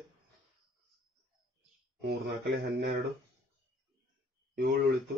ಮೂರ್ ನಾಲ್ಕಲೆ ಹನ್ನೆರಡು. ಏಳು ಉಳಿತು.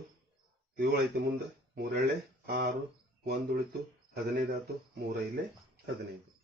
ಏಳು ಐತಿ ಮುಂದೆ. ಮೂರೆಳೆ ಆರು, ಒಂದು ಉಳಿತು. ಹದಿನೈದು ಆಯ್ತು. ಮೂರ ಇಲ್ಲೇ, ಹದಿನೈದು.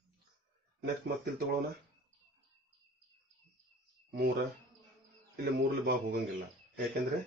ನೆಕ್ಸ್ಟ್ ಮತ್ತೆ ಇಲ್ಲಿ ತಗೊಳ್ಳೋಣ ಮೂರ. ಇಲ್ಲಿ ಮೂರಲ್ಲಿ ಬಾ ಹೋಗಂಗಿಲ್ಲ. ಯಾಕೆಂದ್ರೆ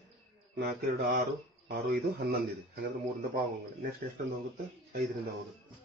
ನಾಲ್ಕು, ಎರಡು, ಆರು. ಆರು ಇದು ಹನ್ನೊಂದು ಇದೆ. ಹಾಗಾದ್ರೆ ಮೂರಿಂದ ಬಾ ಹೋಗಂಗಿಲ್ಲ. ನೆಕ್ಸ್ಟ್ ಎಷ್ಟೊಂದು ಹೋಗುತ್ತೆ? ಐದರಿಂದ ಹೋಗುತ್ತೆ.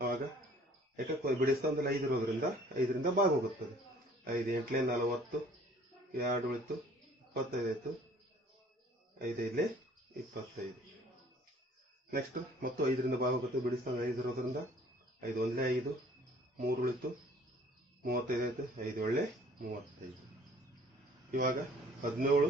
ಅವಾಗ ಯಾಕೆ ಬಿಡಿಸ್ತಂದಲ್ಲಿ ಐದು ಇರೋದ್ರಿಂದ ಐದರಿಂದ ಭಾಗ ಹೋಗುತ್ತದೆ. ಐದು ಎಂಟ್ಲೆ ನಲವತ್ತು. ಎರಡು ಉಳಿತು, ಇಪ್ಪತ್ತೈದು ಆಯಿತು. ಐದು ಇಲ್ಲಿ, ಇಪ್ಪತ್ತೈದು. ನೆಕ್ಸ್ಟ್ ಮತ್ತು ಐದರಿಂದ ಭಾಗ ಹೋಗುತ್ತೆ. ಬಿಡಿಸ್ತಂದ ಐದು ಇರೋದ್ರಿಂದ ಐದು ಒಂದಲೇ ಐದು, ಮೂರು ಉಳಿತು, ಮೂವತ್ತೈದು ಆಯಿತು. ಐದು ಒಳ್ಳೆ ಮೂವತ್ತೈದು. ಇವಾಗ ಹದಿನೇಳು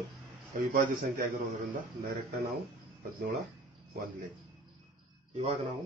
ಅವಿಭಾಜ್ಯ ಸಂಖ್ಯೆ ಆಗಿರೋದ್ರಿಂದ ಡೈರೆಕ್ಟಾಗಿ ನಾವು ಹದಿನೇಳ ಒಂದಲೇ. ಇವಾಗ ನಾವು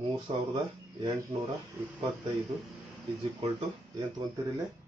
ಮೂರು ಸಾವಿರದ ಎಂಟುನೂರ ಇಪ್ಪತ್ತೈದು ಈಕ್ವಲ್ ಟು ಏನು ತೊಗೊಂತೀರಿ ಇಲ್ಲೇ?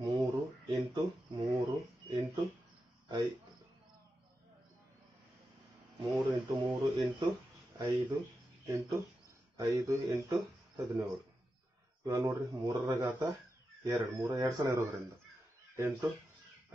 ಮೂರು ಎಂಟು ಮೂರು ಎಂಟು ಐ ಮೂರು ಎಂಟು ಮೂರು ಎಂಟು ಐದು ಎಂಟು ಐದು ಎಂಟು ಹದಿನೇಳು. ಇವಾಗ ನೋಡ್ರಿ, ಮೂರರ ಘಾತ ಎರಡು. ಮೂರ ಎರಡು ಸಲ ಇರೋದ್ರಿಂದ ಎಂಟು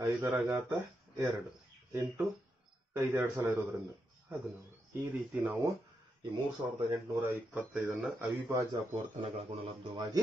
ಐದರ ಘಾತ ಎರಡು. ಎಂಟು ಐದು ಎರಡು ಸಲ ಇರೋದ್ರಿಂದ ಹದಿನೇಳು. ಈ ರೀತಿ ನಾವು ಈ ಮೂರು ಸಾವಿರದ ಎಂಟುನೂರ ಇಪ್ಪತ್ತೈದನ್ನು ಅವಿಭಾಜ್ಯ ಅಪವರ್ತನಗಳ ಗುಣಲಬ್ಧವಾಗಿ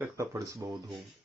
ವ್ಯಕ್ತಪಡಿಸಬಹುದು.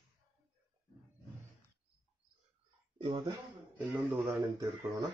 ಇವಾಗ ಇನ್ನೊಂದು ಉದಾಹರಣೆ ತೆಗೆದುಕೊಳ್ಳೋಣ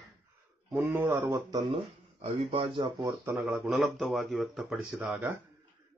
ಮುನ್ನೂರ ಅರವತ್ತನ್ನು ಅವಿಭಾಜ್ಯ ಅಪವರ್ತನಗಳ ಗುಣಲಬ್ಧವಾಗಿ ವ್ಯಕ್ತಪಡಿಸಿದಾಗ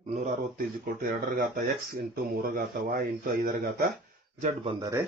ಮುನ್ನೂರ ಅರವತ್ತು ಇಜಿಕೊಟ್ಟು ಕೊಟ್ಟು ಎರಡರ ಘಾತ ಎಕ್ಸ್ ಇಂಟು ಮೂರ ಘಾತ ವಾಯ್ ಇಂಟು ಐದರ ಘಾತ ಜಡ್ ಬಂದರೆ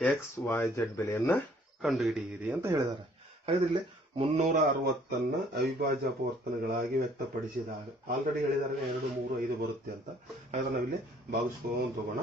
ಎಕ್ಸ್ ವಾಯ್ ಜಡ್ ಬೆಲೆಯನ್ನು ಕಂಡುಹಿಡಿಯಿರಿ ಅಂತ ಹೇಳಿದ್ದಾರೆ. ಹಾಗಾದ್ರೆ ಇಲ್ಲಿ ಮುನ್ನೂರ ಅರವತ್ತನ್ನು ಅವಿಭಾಜ್ಯ ಅಪವರ್ತನಗಳಾಗಿ ವ್ಯಕ್ತಪಡಿಸಿದಾಗ ಆಲ್ರೆಡಿ ಹೇಳಿದಾರೆ ಎರಡು, ಮೂರು, ಐದು ಬರುತ್ತೆ ಅಂತ. ಹಾಗಾದ್ರೆ ನಾವಿಲ್ಲಿ ಭಾಗಿಸ್ಕೊಂಡು ತಗೋಣ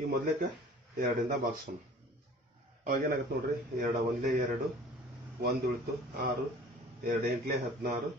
ಈ ಮೊದಲಕ್ಕೆ ಎರಡರಿಂದ ಭಾಗಿಸೋಣ. ಅವಾಗ ಏನಾಗತ್ತೆ ನೋಡ್ರಿ? ಎರಡು, ಒಂದೇ, ಎರಡು, ಒಂದು ಉಳಿತು, ಆರು, ಎರಡು, ಎಂಟ್ಲೆ, ಹದಿನಾರು,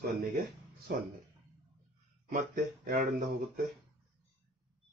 ಸೊನ್ನೆಗೆ ಸೊನ್ನೆ. ಮತ್ತೆ ಎರಡರಿಂದ ಹೋಗುತ್ತೆ.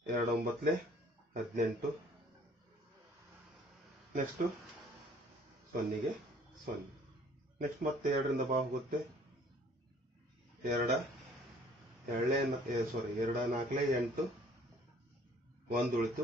ಎರಡು ಒಂಬತ್ತಲೆ ಹದಿನೆಂಟು. ನೆಕ್ಸ್ಟು ಸೊನ್ನೆಗೆ ಸೊನ್ನೆ. ನೆಕ್ಸ್ಟ್ ಮತ್ತೆ ಎರಡರಿಂದ ಬಾ ಹೋಗುತ್ತೆ. ಎರಡ ಎರಡೇ ಸಾರಿ ಎರಡ, ನಾಲ್ಕಲೆ, ಎಂಟು, ಒಂದು ಉಳಿತು,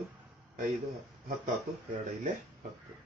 ಐದು ಹತ್ತಾತು ಎರಡು ಇಲ್ಲೇ ಹತ್ತು.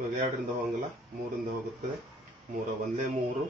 ಇವಾಗ ಎರಡರಿಂದ ಹೋಗಂಗಿಲ್ಲ ಮೂರಿಂದ ಹೋಗುತ್ತದೆ. ಮೂರ ಒಂದೇ ಮೂರು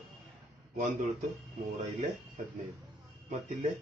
ಒಂದು ಉಳಿತು ಮೂರ ಇಲ್ಲೇ ಹದಿನೈದು. ಮತ್ತಿಲ್ಲೇ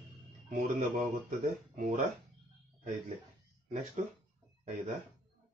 ಮೂರಿಂದ ಹೋಗುತ್ತದೆ, ಮೂರ ಐದ್ಲೆ. ನೆಕ್ಸ್ಟು ಐದ,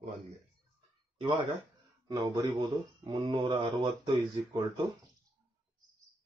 ಒಂದ್ಲೆ. ಇವಾಗ ನಾವು ಬರಿಬೋದು ಮುನ್ನೂರ ಅರವತ್ತು ಇಸ್ ಈಕ್ವಲ್ ಟು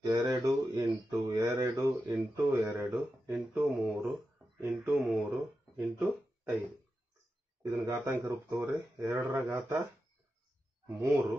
ಎರಡು ಇಂಟು ಎರಡು ಇಂಟು ಎರಡು ಇಂಟು ಮೂರು ಇಂಟು ಮೂರು ಇಂಟು ಐದು. ಇದನ್ನ ಘಾತಾಂಕ ರೂಪ ತಗೋರಿ. ಎರಡರ ಘಾತ ಮೂರು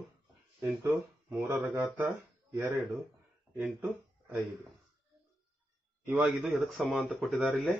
ಇಂಟು ಮೂರರ ಘಾತ ಎರಡು ಇಂಟು ಐದು. ಇವಾಗ ಇದು ಎದಕ್ಕೆ ಸಮ ಅಂತ ಕೊಟ್ಟಿದ್ದಾರೆ ಇಲ್ಲಿ?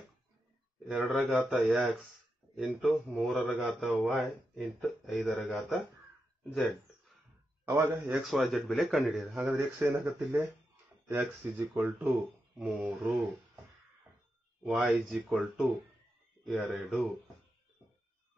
ಎರಡರ ಘಾತ ಎಕ್ಸ್ ಇಂಟು ಮೂರರ ಘಾತ ವಾಯ್ ಇಂಟು ಐದರ ಘಾತ ಜೆಡ್ ಅವಾಗ ಎಕ್ಸ್ ವೈ ಜೆಡ್ ಬೆಲೆ ಕಂಡುಹಿಡಿಯಿರಿ. ಹಾಗಾದ್ರೆ ಎಕ್ಸ್ ಏನಾಗುತ್ತೆ ಇಲ್ಲಿ? ಎಕ್ಸ್ ಇಸ್ ಈಕ್ವಲ್ ಟು ಮೂರು. ವಾಯ್ ಇಸ್ ಈಕ್ವಲ್ ಟು ಎರಡು.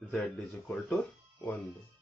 ಜೆಡ್ ಇಸ್ ಈಕ್ವಲ್ ಟು ಒಂದು.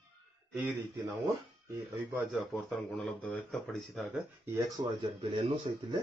ಈ ರೀತಿ ನಾವು ಈ ಅವಿಭಾಜ್ಯ ಅಪವರ್ತನ ಗುಣಲಬ್ಧ ವ್ಯಕ್ತಪಡಿಸಿದಾಗ ಈ ಎಕ್ಸ್ ವೈ ಜೆಡ್ ಬೆಲೆಯನ್ನು ಸಹಿತ ಇಲ್ಲೇ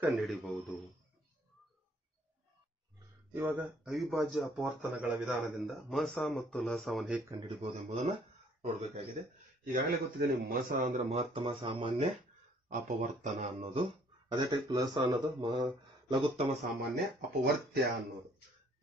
ಕಂಡುಹಿಡಿಯಬಹುದು. ಇವಾಗ ಅವಿಭಾಜ್ಯ ಅಪವರ್ತನಗಳ ವಿಧಾನದಿಂದ ಮಸ ಮತ್ತು ಲಸವನ್ನು ಹೇಗೆ ಕಂಡುಹಿಡಿಬಹುದು ಎಂಬುದನ್ನು ನೋಡಬೇಕಾಗಿದೆ. ಈಗಾಗಲೇ ಗೊತ್ತಿದೆ ನೀವು ಮಸ ಅಂದ್ರೆ ಮಹತ್ತಮ ಸಾಮಾನ್ಯ ಅಪವರ್ತನ ಅನ್ನೋದು. ಅದೇ ಟೈಪ್ ಲಸ ಅನ್ನೋದು ಲಘುತ್ತಮ ಸಾಮಾನ್ಯ ಅಪವರ್ತ್ಯ ಅನ್ನೋದು.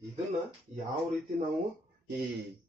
ಇದನ್ನ ಯಾವ ರೀತಿ ನಾವು ಈ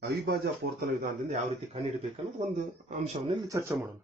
ಅವಿಭಾಜ್ಯ ಅಪವರ್ತನ ವಿಧಾನದಿಂದ ಯಾವ ರೀತಿ ಕಂಡುಹಿಡಬೇಕು ಅನ್ನೋದು ಒಂದು ಅಂಶವನ್ನು ಇಲ್ಲಿ ಚರ್ಚೆ ಮಾಡೋಣ.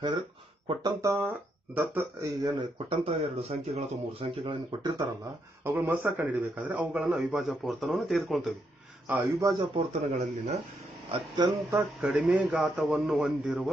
ಹಾಗಾದ್ರೆ ಕೊಟ್ಟಂತ ದತ್ತ ಏನು, ಕೊಟ್ಟಂತ ಎರಡು ಸಂಖ್ಯೆಗಳು ಅಥವಾ ಮೂರು ಸಂಖ್ಯೆಗಳನ್ನು ಕೊಟ್ಟಿರ್ತಾರಲ್ಲ ಅವುಗಳ ಮನಸ್ಸ ಕಂಡುಹಿಡಬೇಕಾದ್ರೆ ಅವುಗಳನ್ನು ಅವಿಭಾಜ್ಯ ಅಪವರ್ತನವನ್ನು ತೆಗೆದುಕೊಳ್ತೇವೆ. ಆ ಅವಿಭಾಜ್ಯ ಅಪವರ್ತನಗಳಲ್ಲಿನ ಅತ್ಯಂತ ಕಡಿಮೆ ಘಾತವನ್ನು ಹೊಂದಿರುವ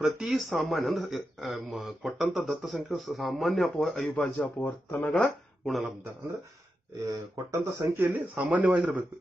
ಪ್ರತಿ ಸಾಮಾನ್ಯ ಅಂದ್ರೆ ಕೊಟ್ಟಂತ ದತ್ತ ಸಂಖ್ಯೆ ಸಾಮಾನ್ಯ ಅವಿಭಾಜ್ಯ ಅಪವರ್ತನಗಳ ಗುಣಲಬ್ಧ. ಅಂದ್ರೆ ಕೊಟ್ಟಂತ ಸಂಖ್ಯೆಯಲ್ಲಿ ಸಾಮಾನ್ಯವಾಗಿರಬೇಕು.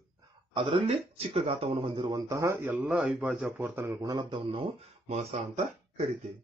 ಅದರಲ್ಲಿ ಚಿಕ್ಕ ಘಾತವನ್ನು ಹೊಂದಿರುವಂತಹ ಎಲ್ಲ ಅವಿಭಾಜ್ಯ ಅಪವರ್ತನಗಳ ಗುಣಲಬ್ಧವನ್ನು ನಾವು ಮಾಸ ಅಂತ ಕರಿತೀವಿ.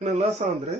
ಇನ್ನು ಲಸ ಅಂದ್ರೆ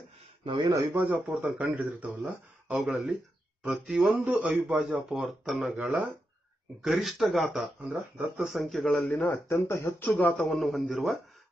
ನಾವೇನು ಅವಿಭಾಜ್ಯ ಅಪವರ್ತನ ಕಂಡು ಹಿಡಿದಿರ್ತೇವಲ್ಲ ಅವುಗಳಲ್ಲಿ ಪ್ರತಿಯೊಂದು ಅವಿಭಾಜ್ಯ ಅಪವರ್ತನಗಳ ಗರಿಷ್ಠ ಘಾತ ಅಂದ್ರ ದತ್ತ ಸಂಖ್ಯೆಗಳಲ್ಲಿನ ಅತ್ಯಂತ ಹೆಚ್ಚು ಘಾತವನ್ನು ಹೊಂದಿರುವ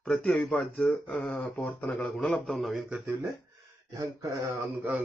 ಪ್ರತಿ ಅವಿಭಾಜ್ಯ ಅಪವರ್ತನಗಳ ಗುಣಲಬ್ಧವನ್ನು ನಾವೇನ್ ಕರಿತೀವಿ ಇಲ್ಲಿ?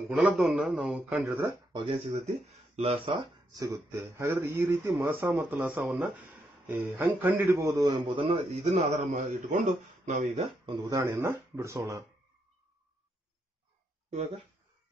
ಗುಣಲಬ್ಧವನ್ನ ನಾವು ಕಂಡಿಡಿದ್ರೆ ಅವಾಗ ಏನ್ ಸಿಗತಿ ಲಸ ಸಿಗುತ್ತೆ. ಹಾಗಾದ್ರೆ ಈ ರೀತಿ ಮಸ ಮತ್ತು ಲಸವನ್ನ ಹೆಂಗ್ ಕಂಡಿಡಬಹುದು ಎಂಬುದನ್ನ ಇದನ್ನ ಆಧಾರ ಇಟ್ಕೊಂಡು ನಾವೀಗ ಒಂದು ಉದಾಹರಣೆಯನ್ನ ಬಿಡಿಸೋಣ. ಇವಾಗ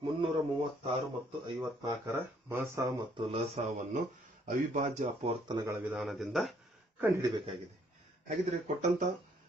ಮುನ್ನೂರ ಮೂವತ್ತಾರು ಮತ್ತು ಐವತ್ನಾಲ್ಕರ ಮಸ ಮತ್ತು ಲಸವನ್ನು ಅವಿಭಾಜ್ಯ ಅಪವರ್ತನಗಳ ವಿಧಾನದಿಂದ ಕಂಡುಹಿಡಬೇಕಾಗಿದೆ ಹಾಗಿದ್ರೆ ಕೊಟ್ಟಂತ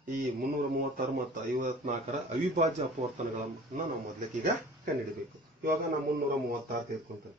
ಈ ಮುನ್ನೂರ ಮೂವತ್ತಾರು ಮತ್ತು ಐವತ್ನಾಲ್ಕರ ಅವಿಭಾಜ್ಯ ಅಪವರ್ತನಗಳನ್ನ ನಾವು ಮೊದಲಿಗೆ ಕಂಡುಹಿಡಬೇಕು ಇವಾಗ ನಾವು ಮುನ್ನೂರ ಮೂವತ್ತಾರು ತೆಗೆದುಕೊಂತೇವೆ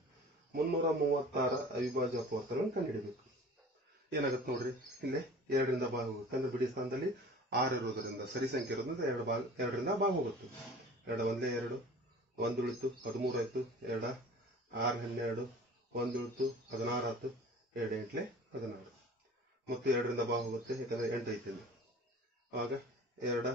ಮುನ್ನೂರ ಮೂವತ್ತಾರ ಅವಿಭಾಜ್ಯ ಅಪವರ್ತನವನ್ನು ಕಂಡುಹಿಡಬೇಕು ಏನಾಗುತ್ತೆ ನೋಡ್ರಿ? ಇಲ್ಲಿ ಎರಡರಿಂದ ಭಾಗ ಹೋಗುತ್ತೆ. ಅಂದ್ರೆ ಬಿಡಿ ಸ್ಥಾನದಲ್ಲಿ ಆರು ಇರೋದರಿಂದ ಸರಿ ಸಂಖ್ಯೆ ಇರೋದ್ರಿಂದ ಎರಡು ಭಾಗ ಎರಡರಿಂದ ಭಾಗ ಹೋಗುತ್ತೆ. ಎರಡು ಒಂದೇ ಎರಡು, ಒಂದು ಉಳಿತು ಹದಿಮೂರು ಆಯ್ತು. ಎರಡ ಆರು ಹನ್ನೆರಡು, ಒಂದು ಉಳಿತು ಹದಿನಾರು ಆಯ್ತು. ಎರಡು ಎಂಟ್ಲೆ ಹದಿನಾರು. ಮತ್ತು ಎರಡರಿಂದ ಭಾಗ ಹೋಗುತ್ತೆ, ಯಾಕಂದ್ರೆ ಎಂಟು ಐತಿ ಇಲ್ಲಿ. ಅವಾಗ ಎರಡ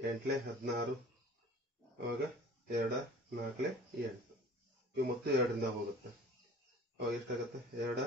ಎಂಟ್ಲೆ ಹದಿನಾರು. ಅವಾಗ ಎರಡ ನಾಲ್ಕಲೆ ಎಂಟು ಇವು ಮತ್ತು ಎರಡರಿಂದ ಹೋಗುತ್ತೆ. ಅವಾಗ ಎಷ್ಟಾಗುತ್ತೆ? ಎರಡ,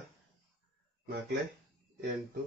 ನಾಲ್ಕಲೆ, ಎಂಟು,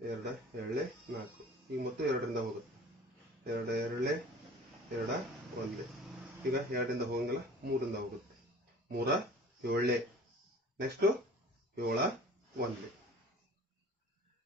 ಎರಡ ಎರಡಲೆ ನಾಲ್ಕು. ಈಗ ಮತ್ತು ಎರಡರಿಂದ ಹೋಗುತ್ತೆ. ಎರಡ ಎರಡಲೆ ಎರಡ ಒಂದೇ ಈಗ ಎರಡರಿಂದ ಹೋಗಂಗಿಲ್ಲ ಮೂರಿಂದ ಹೋಗುತ್ತೆ. ಮೂರ, ಏಳಲೆ. ನೆಕ್ಸ್ಟು ಏಳ ಒಂದೇ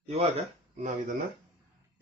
ಇವಾಗ ನಾವು ಇದನ್ನ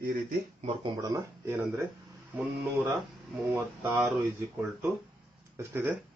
ಈ ರೀತಿ ಬರ್ಕೊಂಡ್ಬಿಡೋಣ ಏನಂದರೆ ಮುನ್ನೂರ ಮೂವತ್ತಾರು ಇಸ್ ಈಕ್ವಲ್ ಟು ಎಷ್ಟಿದೆ?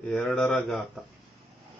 ಎರಡರ ಘಾತ.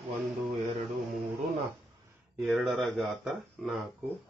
ಒಂದು, ಎರಡು, ಮೂರು, ನಾಲ್ಕು. ಎರಡರ ಘಾತ, ನಾಲ್ಕು.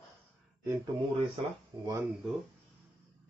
ಎಂಟು, ಮೂರು ಸಲ. ಒಂದು,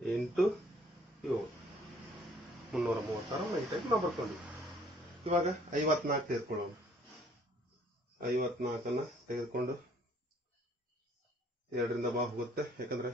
ಎಂಟು, ಏಳು. ಮುನ್ನೂರ ಮೂವತ್ತಾರು ನೈಟಾಗಿ ನಾವು ಬರ್ಕೊಂಡಿದ್ವಿ ಇವಾಗ ಐವತ್ನಾಲ್ಕು ತೆಗೆದುಕೊಳ್ಳೋಣ. ಐವತ್ನಾಲ್ಕನ್ನ ತೆಗೆದುಕೊಂಡು ಎರಡರಿಂದ ಬಾ ಹೋಗುತ್ತೆ. ಯಾಕಂದ್ರೆ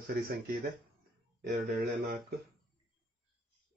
ಸರಿ ಸಂಖ್ಯೆ ಇದೆ. ಎರಡು ಎಳ್ಳೆ ನಾಲ್ಕು.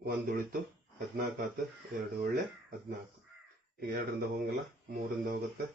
ಒಂದು ಉಳಿತು. ಹದಿನಾಲ್ಕು ಆತು, ಎರಡು ಒಳ್ಳೆ, ಹದಿನಾಲ್ಕು. ಈಗ ಎರಡರಿಂದ ಹೋಗಂಗಿಲ್ಲ ಮೂರಿಂದ ಹೋಗುತ್ತೆ,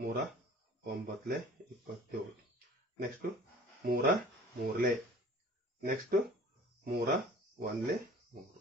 ಮೂರ ಒಂಬತ್ತಲೆ ಇಪ್ಪತ್ತೇಳು. ನೆಕ್ಸ್ಟು ಮೂರ, ಮೂರಲೆ. ನೆಕ್ಸ್ಟು ಮೂರ, ಒಂದ್ಲೆ, ಮೂರು.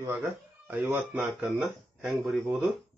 ಇವಾಗ ಐವತ್ನಾಲ್ಕನ್ನು ಹೆಂಗೆ ಬರಿಬೋದು?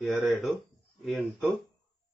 ಎರಡು ಎಂಟು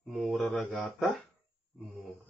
ಮೂರರ ಘಾತ ಮೂರು.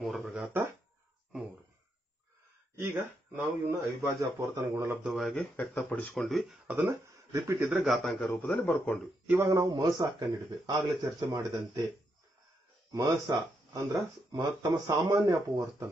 ಮೂರರ ಘಾತ ಮೂರು. ಈಗ ನಾವು ಇವನ್ನ ಅವಿಭಾಜ್ಯ ಅಪವರ್ತನ ಗುಣಲಬ್ಧವಾಗಿ ವ್ಯಕ್ತಪಡಿಸಿಕೊಂಡ್ವಿ. ಅದನ್ನ ರಿಪೀಟ್ ಇದ್ರೆ ಘಾತಾಂಕ ರೂಪದಲ್ಲಿ ಬರ್ಕೊಂಡ್ವಿ. ಇವಾಗ ನಾವು ಮಸ ಹಾಕೊಂಡಿದ್ವಿ ಆಗ್ಲೇ ಚರ್ಚೆ ಮಾಡಿದಂತೆ. ಮಸ ಅಂದ್ರ ತಮ್ಮ ಸಾಮಾನ್ಯ ಅಪವರ್ತನ.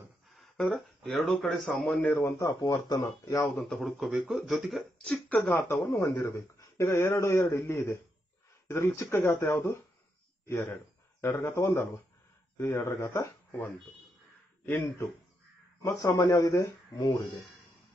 ಅಂದ್ರೆ ಎರಡೂ ಕಡೆ ಸಾಮಾನ್ಯ ಇರುವಂತ ಅಪವರ್ತನ ಯಾವುದಂತ ಹುಡುಕೋಬೇಕು. ಜೊತೆಗೆ ಚಿಕ್ಕ ಘಾತವನ್ನು ಹೊಂದಿರಬೇಕು. ಈಗ ಎರಡು ಎರಡು ಇಲ್ಲಿ ಇದೆ. ಇದರಲ್ಲಿ ಚಿಕ್ಕ ಘಾತ ಯಾವುದು? ಎರಡು. ಎರಡರ ಘಾತ ಒಂದಲ್ವಾ? ಇದು ಎರಡರ ಘಾತ ಒಂದು. ಎಂಟು. ಮತ್ತೆ ಸಾಮಾನ್ಯ ಯಾವ್ದಿದೆ? ಮೂರಿದೆ.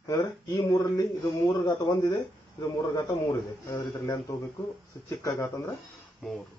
ಯಾಕಂದ್ರೆ ಈ ಮೂರರಲ್ಲಿ ಇದು ಮೂರರ ಘಾತ ಒಂದಿದೆ, ಇದು ಮೂರರ ಘಾತ ಮೂರಿದೆ. ಅಂದ್ರೆ ಇದ್ರಲ್ಲಿ ಅಂತ ಹೋಗ್ಬೇಕು ಚಿಕ್ಕ ಘಾತ ಅಂದ್ರೆ ಮೂರು.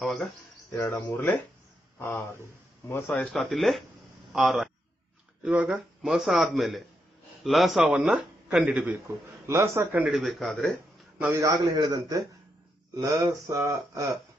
ಅವಾಗ ಎರಡ ಮೂರ್ಲೆ ಆರು. ಮಸ ಎಷ್ಟಾತಿಲ್ಲೇ ಆರು. ಇವಾಗ ಮಸ ಆದ್ಮೇಲೆ ಲಸವನ್ನ ಕಂಡಿಡಿಬೇಕು. ಲಸ ಕಂಡಿಡಿಬೇಕಾದ್ರೆ ನಾವೀಗಾಗಲೇ ಹೇಳಿದಂತೆ ಲಸ ಅ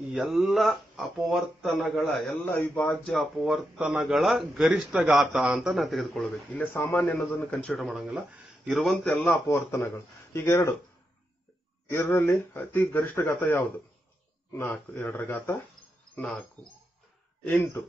ಎಲ್ಲ ಅಪವರ್ತನಗಳ, ಎಲ್ಲ ಅವಿಭಾಜ್ಯ ಅಪವರ್ತನಗಳ ಗರಿಷ್ಠ ಘಾತ ಅಂತ ನಾವು ತೆಗೆದುಕೊಳ್ಬೇಕು. ಇಲ್ಲಿ ಸಾಮಾನ್ಯ ಅನ್ನೋದನ್ನು ಕನ್ಸಿಡರ್ ಮಾಡಂಗಿಲ್ಲ. ಇರುವಂತ ಎಲ್ಲ ಅಪವರ್ತನಗಳು. ಈಗ ಎರಡು. ಎರಡರಲ್ಲಿ ಅತಿ ಗರಿಷ್ಠ ಘಾತ ಯಾವುದು? ನಾಲ್ಕು. ಎರಡರ ಘಾತ ನಾಲ್ಕು. ಎಂಟು.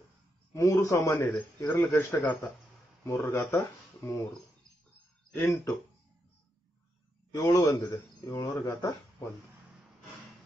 ಮೂರು ಸಾಮಾನ್ಯ ಇದೆ. ಇದರಲ್ಲಿ ಗರಿಷ್ಠ ಘಾತ ಮೂರರ ಘಾತ ಮೂರು. ಎಂಟು. ಏಳು ಒಂದಿದೆ. ಏಳರ ಘಾತ ಒಂದು.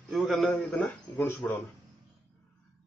ಇವಾಗನ್ನ ಇದನ್ನ ಗುಣಿಸ್ಬಿಡೋಣ.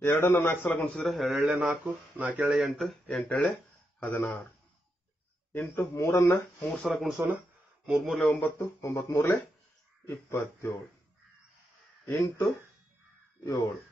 ಎರಡನ್ನ ನಾಲ್ಕು ಸಲ ಗುಣಿಸಿದ್ರೆ ಎರಡೇಳೆ ನಾಲ್ಕು ನಾಲ್ಕೇಳೆ ಎಂಟು ಎಂಟೇಳೆ ಹದಿನಾರು. ಎಂಟು, ಮೂರನ್ನ ಮೂರು ಸಲ ಗುಣಿಸೋಣ. ಮೂರ್ ಮೂರ್ಲೆ ಒಂಬತ್ತು ಒಂಬತ್ ಮೂರ್ಲೆ ಇಪ್ಪತ್ತೇಳು. ಎಂಟು, ಏಳು.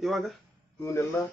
ಇವಾಗ ಇವನ್ನೆಲ್ಲ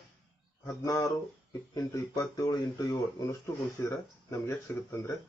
ಹದಿನಾರು ಇಂಟು ಇಪ್ಪತ್ತೇಳು ಇಂಟು ಏಳು ಇವನಷ್ಟು ಗುಣಿಸಿದ್ರೆ ನಮ್ಗೆ ಎಷ್ಟು ಸಿಗುತ್ತಂದ್ರೆ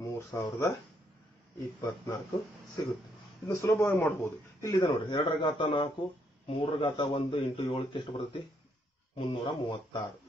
ಮೂರ್ ಸಾವಿರದ ಇಪ್ಪತ್ನಾಲ್ಕು ಸಿಗುತ್ತೆ. ಇದನ್ನ ಸುಲಭವಾಗಿ ಮಾಡ್ಬೋದು. ಇಲ್ಲಿದೆ ನೋಡ್ರಿ ಎರಡರ ಘಾತ ನಾಲ್ಕು ಮೂರರ ಘಾತ ಒಂದು ಇಂಟು ಏಳಕ್ಕೆ ಎಷ್ಟು ಬರುತ್ತೆ? ಮುನ್ನೂರ ಮೂವತ್ತಾರು.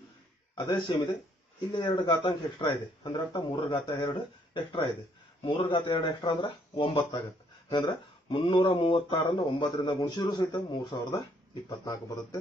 ಅದೇ ಸೇಮ್ ಇದೆ. ಇಲ್ಲಿ ಎರಡು ಘಾತಾಂಕ ಎಕ್ಸ್ಟ್ರಾ ಇದೆ. ಅಂದ್ರೆ ಅರ್ಥ ಮೂರರ ಘಾತ ಎರಡು ಎಕ್ಸ್ಟ್ರಾ ಇದೆ. ಮೂರರ ಘಾತ ಎರಡು ಎಕ್ಸ್ಟ್ರಾ ಅಂದ್ರೆ ಒಂಬತ್ತಾಗತ್ತೆ ಅಂದ್ರೆ ಮುನ್ನೂರ ಮೂವತ್ತಾರನ್ನು ಒಂಬತ್ತರಿಂದ ಗುಣಿಸಿದ್ರು ಸಹಿತ ಮೂರ್ ಸಾವಿರದ ಇಪ್ಪತ್ನಾಲ್ಕು ಬರುತ್ತೆ.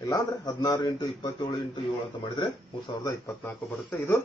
ಇಲ್ಲಾಂದ್ರೆ ಹದಿನಾರು ಇಂಟು ಇಪ್ಪತ್ತೇಳು ಇಂಟು ಏಳು ಅಂತ ಮಾಡಿದ್ರೆ ಮೂರ್ ಸಾವಿರದ ಇಪ್ಪತ್ನಾಲ್ಕು ಬರುತ್ತೆ. ಇದು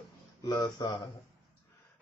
ಲಸ.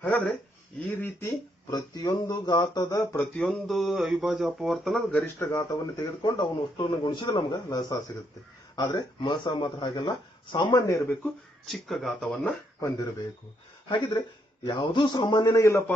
ಹಾಗಾದ್ರೆ ಈ ರೀತಿ ಪ್ರತಿಯೊಂದು ಘಾತದ, ಪ್ರತಿಯೊಂದು ಅವಿಭಾಜ್ಯ ಅಪವರ್ತನ ಗರಿಷ್ಠ ಘಾತವನ್ನು ತೆಗೆದುಕೊಂಡು ಅವನು ವಸ್ತುವನ್ನು ಗುಣಿಸಿದ್ರೆ ನಮ್ಗೆ ಲಸ ಸಿಗುತ್ತೆ. ಆದ್ರೆ ಮಸ ಮಾತ್ರ ಹಾಗೆಲ್ಲ ಸಾಮಾನ್ಯ ಇರಬೇಕು, ಚಿಕ್ಕ ಘಾತವನ್ನ ಹೊಂದಿರಬೇಕು. ಹಾಗಿದ್ರೆ ಯಾವುದೂ ಸಾಮಾನ್ಯನೇ ಇಲ್ಲಪ್ಪ.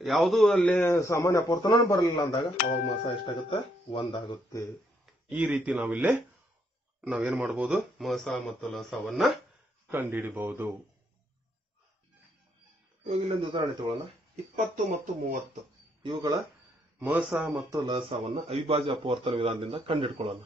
ಯಾವುದೂ ಅಲ್ಲಿ ಸಾಮಾನ್ಯ ಅಪವರ್ತನ ಬರಲಿಲ್ಲ ಅಂದಾಗ ಅವಾಗ ಮಸ ಎಷ್ಟಾಗುತ್ತೆ? ಒಂದಾಗುತ್ತೆ. ಈ ರೀತಿ ನಾವಿಲ್ಲಿ ನಾವೇನ್ ಮಾಡಬಹುದು ಮಸ ಮತ್ತು ಲಸವನ್ನ ಕಂಡುಹಿಡಿಬಹುದು ಇವಾಗ ಇಲ್ಲೊಂದು ಉದಾಹರಣೆ ತಗೊಳ್ಳೋಣ. ಇಪ್ಪತ್ತು ಮತ್ತು ಮೂವತ್ತು. ಇವುಗಳ ಮಸ ಮತ್ತು ಲಸವನ್ನ ಅವಿಭಾಜ್ಯ ಅಪವರ್ತನ ವಿಧಾನದಿಂದ ಕಂಡಿಡ್ಕೊಳ್ಳೋಣ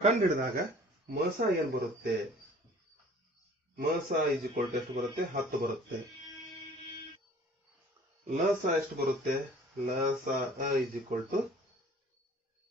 ಕಂಡಿಡಿದಾಗ ಮಸ ಏನ್ ಬರುತ್ತೆ? ಮಸ ಇಸ್ ಈಕ್ವಲ್ ಎಷ್ಟು ಬರುತ್ತೆ? ಹತ್ತು ಬರುತ್ತೆ. ಲಸ ಎಷ್ಟು ಬರುತ್ತೆ? ಲಸ ಇಸ್ ಈಕ್ವಲ್ ಟು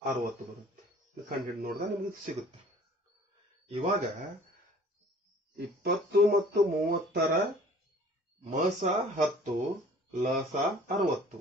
ಅರವತ್ತು ಬರುತ್ತೆ. ಕಂಡಿಡ್ ನೋಡಿದಾಗ ನಿಮ್ಗೆ ಸಿಗುತ್ತೆ. ಇವಾಗ ಇಪ್ಪತ್ತು ಮತ್ತು ಮೂವತ್ತರ ಮಸ ಹತ್ತು, ಲಸ ಅರವತ್ತು.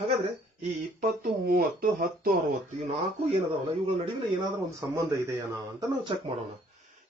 ಹಾಗಾದ್ರೆ ಈ ಇಪ್ಪತ್ತು, ಮೂವತ್ತು, ಹತ್ತು, ಅರವತ್ತು, ಈ ನಾಲ್ಕು ಏನದಾವಲ್ಲ? ಇವುಗಳ ನಡುವಿನ ಏನಾದರೂ ಒಂದು ಸಂಬಂಧ ಇದೆಯಾ ಅಂತ ನಾವು ಚೆಕ್ ಮಾಡೋಣ.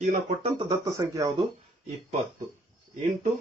ಈಗ ನಾವು ಕೊಟ್ಟಂತ ದತ್ತ ಸಂಖ್ಯೆ ಯಾವುದು? ಇಪ್ಪತ್ತು ಇಂಟು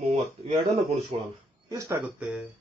ಮೂವತ್ತು. ಇವೆರಡನ್ನು ಗುಣಿಸ್ಕೊಳ್ಳೋಣ. ಎಷ್ಟಾಗುತ್ತೆ?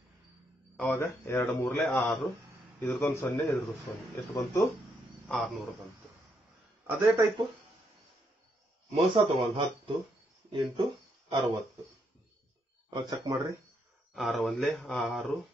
ಅವಾಗ ಎರಡು ಮೂರಲೆ ಆರು. ಇದ್ರದೊಂದು ಸೊನ್ನೆ, ಇದ್ರದ್ದು ಸೊನ್ನೆ. ಎಷ್ಟು ಬಂತು? ಆರ್ನೂರು ಬಂತು. ಅದೇ ಟೈಪ್ ಮೋಸ ತಗೊಂಡು ಹತ್ತು ಎಂಟು ಅರವತ್ತು. ಅವಾಗ ಚೆಕ್ ಮಾಡ್ರಿ. ಆರು ಒಂದ್ಲೆ ಆರು,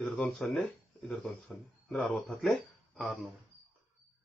ಇದ್ರದೊಂದು ಸೊನ್ನೆ ಇದ್ರದೊಂದು ಸೊನ್ನೆ. ಅಂದ್ರೆ ಅರವತ್ತು ಹತ್ಲೆ ಆರ್ನೂರು.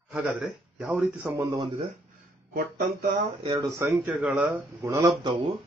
ಹಾಗಾದ್ರೆ ಯಾವ ರೀತಿ ಸಂಬಂಧ ಹೊಂದಿದೆ? ಕೊಟ್ಟಂತ ಎರಡು ಸಂಖ್ಯೆಗಳ ಗುಣಲಬ್ಧವು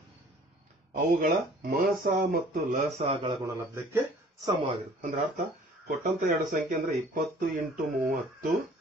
ಅವುಗಳ ಮಸ ಮತ್ತು ಲಸಗಳ ಗುಣಲಬ್ಧಕ್ಕೆ ಸಮವಾಗಿರುತ್ತೆ. ಅಂದ್ರೆ ಅರ್ಥ, ಕೊಟ್ಟಂತ ಎರಡು ಸಂಖ್ಯೆ ಅಂದ್ರೆ ಇಪ್ಪತ್ತು ಇಂಟು ಮೂವತ್ತು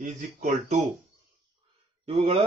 ಈಸ್ ಈಕ್ವಲ್ ಟು ಇವುಗಳ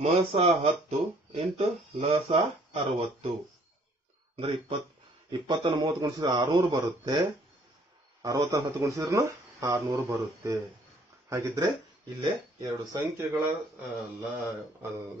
ಮಸ ಹತ್ತು ಇಂಟು ಲಸ ಅರವತ್ತು. ಅಂದ್ರೆ ಇಪ್ಪತ್, ಇಪ್ಪತ್ತನ್ನು ಮೂವತ್ತು ಗುಣಿಸಿದ್ರೆ ಆರ್ನೂರು ಬರುತ್ತೆ. ಅರವತ್ತನ್ನು ಹತ್ತು ಗುಣಿಸಿದ್ರೂ ಆರ್ನೂರು ಬರುತ್ತೆ. ಹಾಗಿದ್ರೆ ಇಲ್ಲೇ ಎರಡು ಸಂಖ್ಯೆಗಳ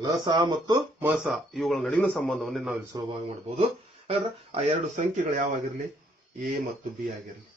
ಲಸ ಮತ್ತು ಮಸ ಇವುಗಳ ನಡುವಿನ ಸಂಬಂಧವನ್ನು ನಾವು ಸುಲಭವಾಗಿ ಮಾಡಬಹುದು ಹಾಗಾದ್ರೆ ಆ ಎರಡು ಸಂಖ್ಯೆಗಳು ಯಾವಾಗಿರ್ಲಿ? ಎ ಮತ್ತು ಬಿ ಆಗಿರ್ಲಿ.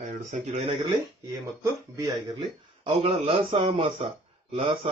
ಆ ಎರಡು ಸಂಖ್ಯೆಗಳು ಏನಾಗಿರ್ಲಿ? ಎ ಮತ್ತು ಬಿ ಆಗಿರ್ಲಿ. ಅವುಗಳ ಲಸ ಮಸ ಲಸ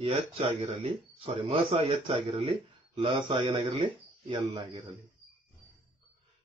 ಎಚ್ ಆಗಿರಲಿ. ಸಾರಿ ಮಸ ಎಚ್ ಆಗಿರಲಿ. ಲಸ ಏನಾಗಿರಲಿ? ಎಲ್ ಆಗಿರಲಿ.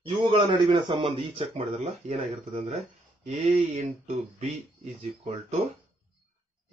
ಇವುಗಳ ನಡುವಿನ ಸಂಬಂಧ ಈ ಚೆಕ್ ಮಾಡಿದ್ರಲ್ಲ ಏನಾಗಿರ್ತದೆ ಅಂದ್ರೆ A into B is equal to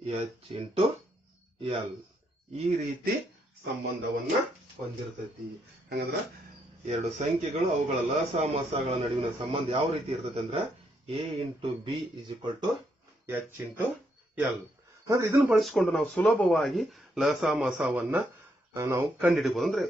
H into L ಈ ರೀತಿ ಸಂಬಂಧವನ್ನ ಹೊಂದಿರ್ತೈತಿ. ಹಂಗಂದ್ರ ಎರಡು ಸಂಖ್ಯೆಗಳು ಅವುಗಳ ಲಸಾಮಸಗಳ ನಡುವಿನ ಸಂಬಂಧ ಯಾವ ರೀತಿ ಇರ್ತೈತೆ ಅಂದ್ರೆ A into B is equal to H into L ಅಂದ್ರೆ ಇದನ್ನು ಬಳಸಿಕೊಂಡು ನಾವು ಸುಲಭವಾಗಿ ಲಸ ಮಸವನ್ನ ಆ, ನಾವು ಕಂಡುಹಿಡಿಬಹುದು ಅಂದ್ರೆ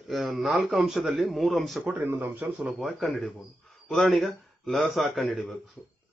ನಾಲ್ಕು ಅಂಶದಲ್ಲಿ ಮೂರು ಅಂಶ ಕೊಟ್ರೆ ಇನ್ನೊಂದು ಅಂಶ ಸುಲಭವಾಗಿ ಕಂಡುಹಿಡಿಬಹುದು ಉದಾಹರಣೆಗೆ ಲಸ ಕಂಡುಹಿಡಿಬೇಕು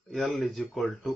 ಎಲ್ ಇಸ್ ಈಕ್ವಲ್ ಟು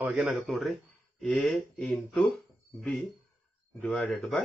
ಅವಾಗ ಏನಾಗುತ್ತೆ ನೋಡ್ರಿ? A into B divided by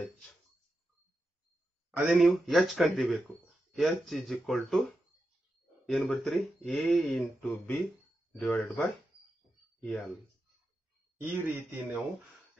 H ಅದೇ ನೀವು ಎಚ್ ಕಂಡುಹಿಡಿಬೇಕು ಎಚ್ ಇಸ್ ಈಕ್ವಲ್ ಟು ಏನ್ ಬರ್ತೀರಿ? A into B divided by L ಈ ರೀತಿ ನಾವು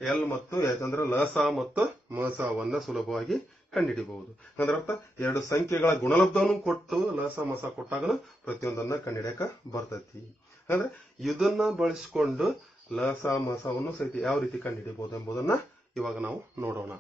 ಎಲ್ ಮತ್ತು ಅಂದ್ರೆ ಲಸ ಮತ್ತು ಮಸವನ್ನ ಸುಲಭವಾಗಿ ಕಂಡುಹಿಡಿಬಹುದು ಅಂದ್ರೆ ಅರ್ಥ, ಎರಡು ಸಂಖ್ಯೆಗಳ ಗುಣಲಬ್ಧವನ್ನು ಕೊಟ್ಟು ಲಸ ಮಸ ಕೊಟ್ಟಾಗ ಪ್ರತಿಯೊಂದನ್ನ ಕಂಡುಹಿಡಿಯಕ ಬರ್ತೈತಿ. ಅಂದ್ರೆ ಇದನ್ನ ಬಳಸಿಕೊಂಡು ಲಸ ಮಸವನ್ನು ಸಹಿತ ಯಾವ ರೀತಿ ಕಂಡುಹಿಡಿಬಹುದು ಎಂಬುದನ್ನ ಇವಾಗ ನಾವು ನೋಡೋಣ.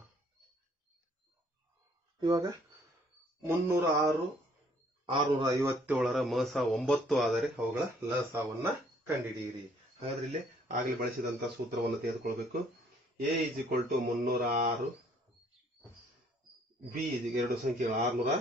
ಇವಾಗ ಮುನ್ನೂರ ಆರು, ಆರುನೂರ ಐವತ್ತೇಳರ ಮಸ ಒಂಬತ್ತು ಆದರೆ ಅವುಗಳ ಲಸವನ್ನ ಕಂಡುಹಿಡಿಯಿರಿ. ಹಾಗಾದ್ರೆ ಇಲ್ಲಿ ಆಗಲೇ ಬಳಸಿದಂತ ಸೂತ್ರವನ್ನು ತೆಗೆದುಕೊಳ್ಬೇಕು. ಎ ಇಸ್ ಈಕ್ವಲ್ ಟು ಮುನ್ನೂರ ಆರು ಬಿ ಇಸ್ ಎರಡು ಸಂಖ್ಯೆಗಳು ಆರುನೂರ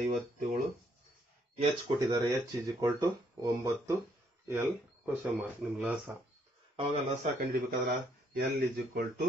ಐವತ್ತೇಳು. ಎಚ್ ಕೊಟ್ಟಿದ್ದಾರೆ ಎಚ್ ಇಸ್ ಈಕ್ವಲ್ ಟು ಒಂಬತ್ತು ಎಲ್ ಕ್ವಶನ್ ಮಾರ್ಕ್ ನಿಮ್ ಲಸ. ಅವಾಗ ಲಸ ಕಂಡುಹಿಡಿಬೇಕಾದ್ರ L is equal to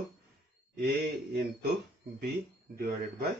A into B divided by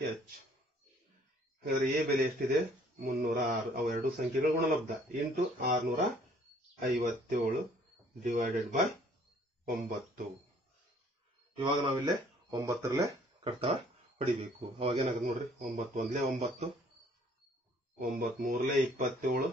H ಹಾಗಾದ್ರೆ ಎ ಬೆಲೆ ಎಷ್ಟಿದೆ? ಮುನ್ನೂರ ಆರು ಅವು ಎರಡು ಸಂಖ್ಯೆಗಳ ಗುಣಲಬ್ಧ. ಇಂಟು ಆರ್ನೂರ ಐವತ್ತೇಳು ಡಿವೈಡೆಡ್ ಬೈ ಒಂಬತ್ತು. ಇವಾಗ ನಾವಿಲ್ಲೇ ಒಂಬತ್ತರಲ್ಲೇ ಕಟ್ಟ ಹೊಡಿಬೇಕು. ಅವಾಗ ಏನಾಗುತ್ತೆ ನೋಡ್ರಿ? ಒಂಬತ್ತು ಒಂದ್ಲೆ ಒಂಬತ್ತು ಒಂಬತ್ ಮೂರ್ಲೆ ಇಪ್ಪತ್ತೇಳು,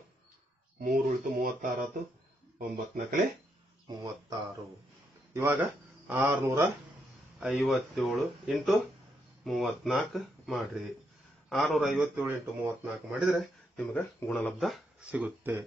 ಮೂರು ಉಳಿತು ಮೂವತ್ತಾರತ್ತು ಒಂಬತ್ತು ಮೂವತ್ತಾರು. ಇವಾಗ ಆರುನೂರ ಐವತ್ತೇಳು ಇಂಟು ಮೂವತ್ನಾಲ್ಕು ಮಾಡ್ರಿ. ಆರ್ನೂರ ಐವತ್ತೇಳು ಇಂಟು ಮೂವತ್ನಾಲ್ಕು ಮಾಡಿದ್ರೆ ನಿಮಗೆ ಗುಣಲಬ್ಧ ಸಿಗುತ್ತೆ.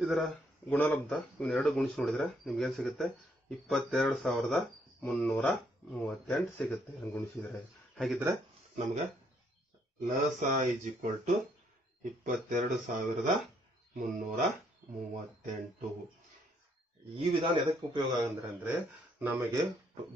ಇದರ ಗುಣಲಬ್ಧ ಇವನ್ನ ಎರಡು ಗುಣಿಸಿ ನೋಡಿದ್ರೆ ನಿಮ್ಗೇನು ಸಿಗುತ್ತೆ? ಇಪ್ಪತ್ತೆರಡು ಸಾವಿರದ ಮುನ್ನೂರ ಮೂವತ್ತೆಂಟು ಸಿಗುತ್ತೆ ಗುಣಿಸಿದರೆ. ಹಾಗಿದ್ರೆ? ನಮ್ಗೆ ಲಸ ಇಸ್ ಈಕ್ವಲ್ ಟು ಇಪ್ಪತ್ತೆರಡು ಸಾವಿರದ ಮುನ್ನೂರ ಮೂವತ್ತೆಂಟು. ಈ ವಿಧಾನ ಎದಕ್ಕೆ ಉಪಯೋಗ ಅಂದ್ರೆ ಅಂದ್ರೆ ನಮಗೆ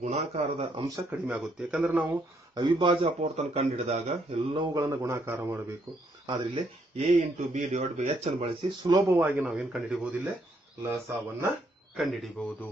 ಗುಣಾಕಾರದ ಅಂಶ ಕಡಿಮೆ ಆಗುತ್ತೆ. ಯಾಕಂದ್ರೆ ನಾವು ಅವಿಭಾಜ್ಯ ಅಪವರ್ತನ ಕಂಡುಹಿಡಿದಾಗ ಎಲ್ಲವುಗಳನ್ನು ಗುಣಾಕಾರ ಮಾಡಬೇಕು. ಆದ್ರೆ ಇಲ್ಲಿ A into B divide by H ಅನ್ನು ಬಳಸಿ ಸುಲಭವಾಗಿ ನಾವೇನು ಕಂಡುಹಿಡಿಬಹುದು ಇಲ್ಲೇ ಲಸವನ್ನ ಕಂಡುಹಿಡಿಬಹುದು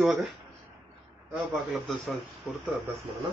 ಇವಾಗ ಅಭಾಗಲಬ್ಧ ಸಂಖ್ಯೆ ಕುರಿತು ಅಭ್ಯಾಸ ಮಾಡೋಣ.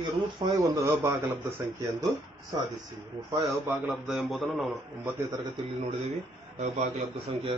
ಈಗ ರೂಟ್ ಫೈವ್ ಒಂದು ಅಭಾಗಲಬ್ಧ ಸಂಖ್ಯೆ ಎಂದು ಸಾಧಿಸಿ. ರೂಟ್ ಫೈವ್ ಅಭಾಗಲಬ್ಧ ಎಂಬುದನ್ನು ನಾವು ಒಂಬತ್ತನೇ ತರಗತಿಯಲ್ಲಿ ನೋಡಿದ್ದೀವಿ ಅಭಾಗಲಬ್ಧ ಸಂಖ್ಯೆ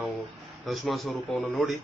ನಾವು ದಶಮಾಂಶ ಸ್ವರೂಪವನ್ನು ನೋಡಿ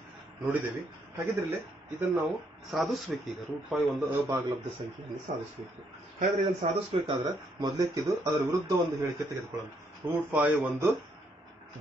ನೋಡಿದ್ದೀವಿ ಹಾಗಿದ್ರಲ್ಲಿ ಇದನ್ನು ನಾವು ಸಾಧಿಸ್ಬೇಕು ಈಗ. ರೂಟ್ ಫೈವ್ ಒಂದು ಅಭಾಗಲಬ್ಧ ಸಂಖ್ಯೆಯನ್ನು ಸಾಧಿಸಬೇಕು. ಹಾಗಾದ್ರೆ ಇದನ್ನು ಸಾಧಿಸಬೇಕಾದ್ರೆ ಮೊದಲಕ್ಕಿದು ಅದರ ವಿರುದ್ಧ ಒಂದು ಹೇಳಿಕೆ ತೆಗೆದುಕೊಳ್ಳೋಣ. ರೂಟ್ ಫೈವ್ ಒಂದು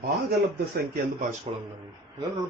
ಭಾಗಲಬ್ಧ ಸಂಖ್ಯೆ ಎಂದು ಭಾವಿಸ್ಕೊಳ್ಳೋಣ ನಾವು.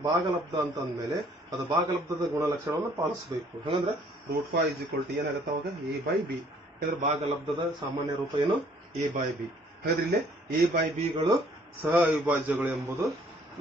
ಭಾಗಲಬ್ಧ ಅಂತ ಅಂದ್ಮೇಲೆ ಅದು ಭಾಗಲಬ್ಧದ ಗುಣಲಕ್ಷಣವನ್ನು ಪಾಲಿಸಬೇಕು. ಹಾಗಂದ್ರೆ root five is equal to ಏನಾಗುತ್ತೆ ಅವಾಗ ಎ ಬೈ ಬಿ ಯಾಕಂದ್ರೆ ಭಾಗಲಬ್ಧದ ಸಾಮಾನ್ಯ ರೂಪ ಏನು? ಎ ಬೈ ಬಿ ಹಾಗಾದ್ರೆ ಇಲ್ಲಿ ಎ ಬೈ ಬಿಗಳು ಸಹ ಅವಿಭಾಜ್ಯಗಳು ಎಂಬುದು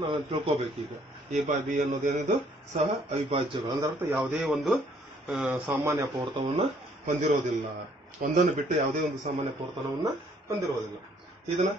ನಾವು ತಿಳ್ಕೋಬೇಕು ಈಗ. ಎ ಬೈ ಬಿ ಅನ್ನೋದೇನಿದು ಸಹ ಅವಿಭಾಜ್ಯಗಳು. ಅಂದ್ರೆ ಅರ್ಥ ಯಾವುದೇ ಒಂದು ಸಾಮಾನ್ಯ ಪೌರ್ತವನ್ನು ಹೊಂದಿರೋದಿಲ್ಲ. ಒಂದನ್ನು ಬಿಟ್ಟು ಯಾವುದೇ ಒಂದು ಸಾಮಾನ್ಯ ಪೌರ್ತನವನ್ನು ಹೊಂದಿರೋದಿಲ್ಲ. ಇದನ್ನ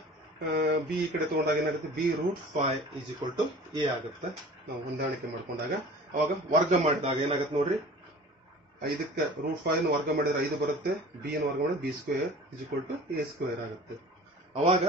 ಬಿ ಈ ಕಡೆ ತಗೊಂಡಾಗ ಏನಾಗುತ್ತೆ? B root five is equal to A ಆಗುತ್ತೆ. ನಾವು ಹೊಂದಾಣಿಕೆ ಮಾಡ್ಕೊಂಡಾಗ ಅವಾಗ ವರ್ಗ ಮಾಡಿದಾಗ ಏನಾಗುತ್ತೆ ನೋಡ್ರಿ? ಐದಕ್ಕೆ ರೂಟ್ ಫೈವ್ ವರ್ಗ ಮಾಡಿದ್ರೆ ಐದು ಬರುತ್ತೆ ಬಿ ಅನ್ನು ವರ್ಗ ಮಾಡಿದ್ರೆ B square is equal to A square ಆಗುತ್ತೆ. ಅವಾಗ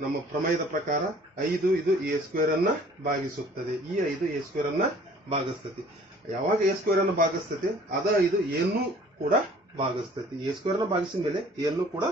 ನಮ್ಮ ಪ್ರಮೇಯದ ಪ್ರಕಾರ ಐದು ಇದು ಎ ಸ್ಕ್ವೇರ್ ಅನ್ನ ಭಾಗಿಸುತ್ತದೆ. ಈ ಐದು ಎ ಸ್ಕ್ವೇರ್ ಅನ್ನ ಭಾಗಿಸ್ತತಿ. ಯಾವಾಗ ಎ ಸ್ಕ್ವೇರ್ ಅನ್ನ ಭಾಗಿಸ್ತತಿ? ಅದ ಐದು ಏನು ಕೂಡ ಭಾಗಿಸ್ತತಿ. ಎ ಸ್ಕ್ವೇರ್ ಅನ್ನ ಭಾಗಿಸಿದ ಮೇಲೆ ಎನ್ನು ಕೂಡ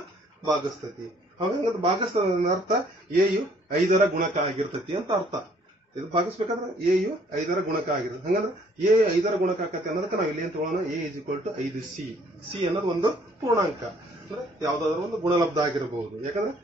ಭಾಗಿಸ್ತತಿ. ಅವಾಗ ಭಾಗಿಸ್ತದ ಅರ್ಥ? ಎ ಯು ಐದರ ಗುಣಕ ಆಗಿರ್ತತಿ ಅಂತ ಅರ್ಥ. ಇದು ಭಾಗಿಸ್ಬೇಕಾದ್ರೆ ಎ ಯು ಐದರ ಗುಣಕ ಆಗಿರುತ್ತೆ. ಹಂಗಂದ್ರೆ ಎ ಐದರ ಗುಣಕ ಆಕತ್ತೆ ಅನ್ನೋದಕ್ಕೆ ನಾವು ಇಲ್ಲಿ ಏನ್ ತಗೊಳ್ಳೋಣ ಎ ಇಸ್ ಈಕ್ವಲ್ ಟು ಐದು ಸಿ ಸಿ ಅನ್ನೋದು ಒಂದು ಪೂರ್ಣಾಂಕ. ಅಂದ್ರೆ ಯಾವ್ದಾದ್ರು ಒಂದು ಗುಣಲಬ್ಧ ಆಗಿರಬಹುದು ಯಾಕಂದ್ರೆ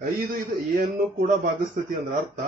ಐದು ಇದು ಎ ಅನ್ನು ಕೂಡ ಭಾಗಿಸ್ತತಿ ಅಂದ್ರೆ ಅರ್ಥ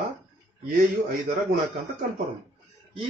ಎ ಯು ಐದರ ಗುಣಕ ಅಂತ ಕನ್ಫರ್ಮ್ ಈ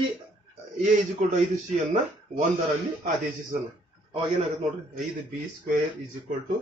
ಎ ಇಸ್ ಈಕ್ವಲ್ ಟು ಐದು ಸಿ ಅನ್ನ ಒಂದರಲ್ಲಿ ಆದೇಶಿಸೋಣ. ಅವಾಗ ಏನಾಗುತ್ತೆ ನೋಡ್ರಿ? ಐದು B square is equal to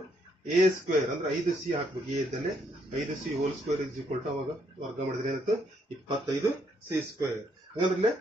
A square ಅಂದ್ರೆ ಐದು ಸಿ ಹಾಕ್ಬೇಕು. ಎ ಇದ್ದಲ್ಲಿ ಐದು C whole square is equal to ಅವಾಗ ವರ್ಗ ಮಾಡಿದ್ರೆ ಏನಾಯ್ತು ಇಪ್ಪತ್ತೈದು ಸಿ ಸ್ಕ್ವೇರ್ ಹಂಗಂದ್ರೆ ಇಲ್ಲೇ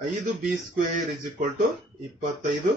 ಐದು B square is equal to ಇಪ್ಪತ್ತೈದು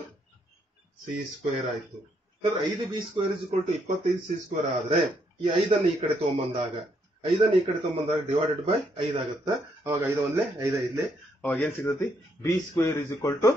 ಸಿ ಸ್ಕ್ವೇರ್ ಆಯ್ತು. ಅಂದ್ರೆ ಐದು B square is equal to ಇಪ್ಪತ್ತೈದು ಸಿ ಸ್ಕ್ವೇರ್ ಆದ್ರೆ ಈ ಐದನ್ನು ಈ ಕಡೆ ತಗೊಂಬಂದಾಗ, ಐದನ್ನು ಈ ಕಡೆ ತಗೊಂಬಂದಾಗ ಡಿವೈಡೆಡ್ ಬೈ ಐದು ಆಗುತ್ತೆ. ಅವಾಗ ಐದು ಒಂದ್ಲೆ, ಐದು ಐದ್ಲೆ. ಅವಾಗ ಏನ್ ಸಿಗತಿ B square is equal to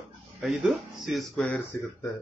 ಐದು ಸಿ ಸ್ಕ್ವೇರ್ ಸಿಗುತ್ತೆ.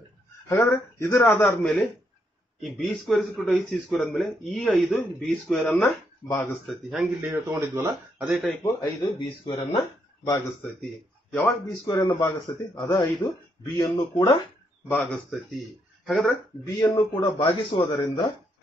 ಹಾಗಾದ್ರೆ ಇದರ ಆಧಾರದ ಮೇಲೆ ಈ B square is to C square ಅಂದ್ಮೇಲೆ ಈ ಐದು ಬಿ ಸ್ಕ್ವೇರ್ ಅನ್ನ ಭಾಗಿಸ್ತೈತಿ. ಇಲ್ಲಿ ತಗೊಂಡಿದ್ವಲ್ಲ ಅದೇ ಟೈಪ್ ಐದು ಬಿ ಸ್ಕ್ವೇರ್ ಅನ್ನ ಭಾಗಿಸ್ತೈತಿ. ಯಾವಾಗ ಬಿ ಸ್ಕ್ವೇರ್ ಅನ್ನ ಭಾಗಿಸ್ತೈತಿ? ಅದ ಐದು ಬಿ ಅನ್ನು ಕೂಡ ಭಾಗಿಸ್ತೈತಿ. ಹಾಗಾದ್ರೆ ಬಿ ಅನ್ನು ಕೂಡ ಭಾಗಿಸುವುದರಿಂದ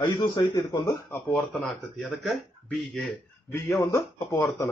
ಐದು ಸಹಿತ ಇದಕ್ಕೊಂದು ಅಪವರ್ತನ ಆಗ್ತೈತಿ. ಅದಕ್ಕೆ ಬಿಗೆ ಬಿಗೆ ಒಂದು ಅಪವರ್ತನ.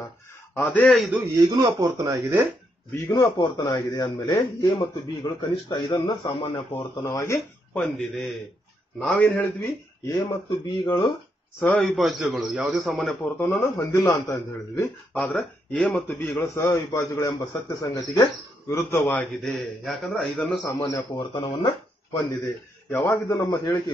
ಅದೇ ಐದು ಈಗಲೂ ಅಪವರ್ತನ ಆಗಿದೆ ಬಿಗೂ ಅಪವರ್ತನ ಆಗಿದೆ ಅಂದಮೇಲೆ ಎ ಮತ್ತು ಬಿಗಳು ಕನಿಷ್ಠ ಐದನ್ನ ಸಾಮಾನ್ಯ ಅಪವರ್ತನವಾಗಿ ಹೊಂದಿದೆ. ನಾವೇನ್ ಹೇಳಿದ್ವಿ? ಎ ಮತ್ತು ಬಿಗಳು ಸಹವಿಭಾಜ್ಯಗಳು. ಯಾವುದೇ ಸಾಮಾನ್ಯ ಪೂರ್ವತವನ್ನು ಹೊಂದಿಲ್ಲ ಅಂತ ಅಂತ ಹೇಳಿದ್ವಿ. ಆದ್ರೆ ಎ ಮತ್ತು ಬಿಗಳು ಸಹವಿಭಾಜ್ಯಗಳು ಎಂಬ ಸತ್ಯ ಸಂಗತಿಗೆ ವಿರುದ್ಧವಾಗಿದೆ. ಯಾಕಂದ್ರೆ ಐದನ್ನು ಸಾಮಾನ್ಯ ಅಪವರ್ತನವನ್ನ ಹೊಂದಿದೆ. ಯಾವಾಗ ಇದು ನಮ್ಮ ಹೇಳಿಕೆ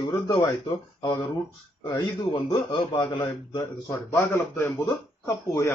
ವಿರುದ್ಧವಾಯಿತು, ಅವಾಗ ರೂಟ್ ಐದು ಒಂದು ಅಭಾಗಲಬ್ಧ ಸಾರಿ ಭಾಗಲಬ್ಧ ಎಂಬುದು ತಪ್ಪು ಊಹೆ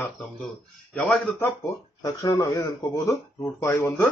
ಯಾವಾಗ ಇದು ತಪ್ಪು, ತಕ್ಷಣ ನಾವೇನ್ ಅನ್ಕೋಬಹುದು? ರೂಟ್ ಫೈವ್ ಒಂದು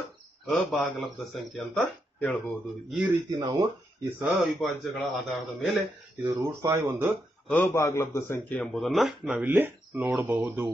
ಅಭಾಗಲಬ್ಧ ಸಂಖ್ಯೆ ಅಂತ ಹೇಳಬಹುದು. ಈ ರೀತಿ ನಾವು ಈ ಸಹ ಅವಿಭಾಜ್ಯಗಳ ಆಧಾರದ ಮೇಲೆ ಇದು ರೂಟ್ ಫೈವ್ ಒಂದು ಅಭಾಗಲಬ್ಧ ಸಂಖ್ಯೆ ಎಂಬುದನ್ನ ನಾವಿಲ್ಲಿ ನೋಡಬಹುದು.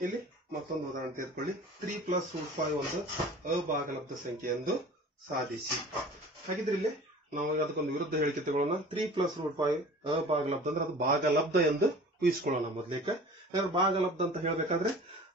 ಇಲ್ಲಿ ಮತ್ತೊಂದು ಉದಾಹರಣೆ ತೆಗೆದುಕೊಳ್ಳಿ. ತ್ರೀ ಪ್ಲಸ್ ರೂಟ್ ಫೈವ್ ಒಂದು ಅಭಾಗಲಬ್ಧ ಸಂಖ್ಯೆ ಎಂದು ಸಾಧಿಸಿ. ಹಾಗಿದ್ರೆ ಇಲ್ಲಿ ನಾವು ಅದಕ್ಕೊಂದು ವಿರುದ್ಧ ಹೇಳಿಕೆ ತಗೊಳ್ಳೋಣ. ತ್ರೀ ಪ್ಲಸ್ ರೂಟ್ ಫೈವ್ ಅಭಾಗಲಬ್ಧ ಅಂದ್ರೆ ಅದು ಭಾಗಲಬ್ಧ ಎಂದು ಊಹಿಸ್ಕೊಳ್ಳೋಣ ಮೊದ್ಲಿಕ್ಕೆ ಯಾಕಂದ್ರೆ ಭಾಗಲಬ್ಧ ಅಂತ ಹೇಳ್ಬೇಕಾದ್ರೆ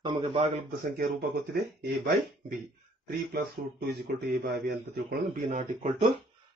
ನಮಗೆ ಭಾಗಲಬ್ಧ ಸಂಖ್ಯೆಯ ರೂಪ ಗೊತ್ತಿದೆ. A by B three plus root two is equal to A by B ಅಂತ ತಿಳ್ಕೊಳ್ಳೋಣ. B not equal to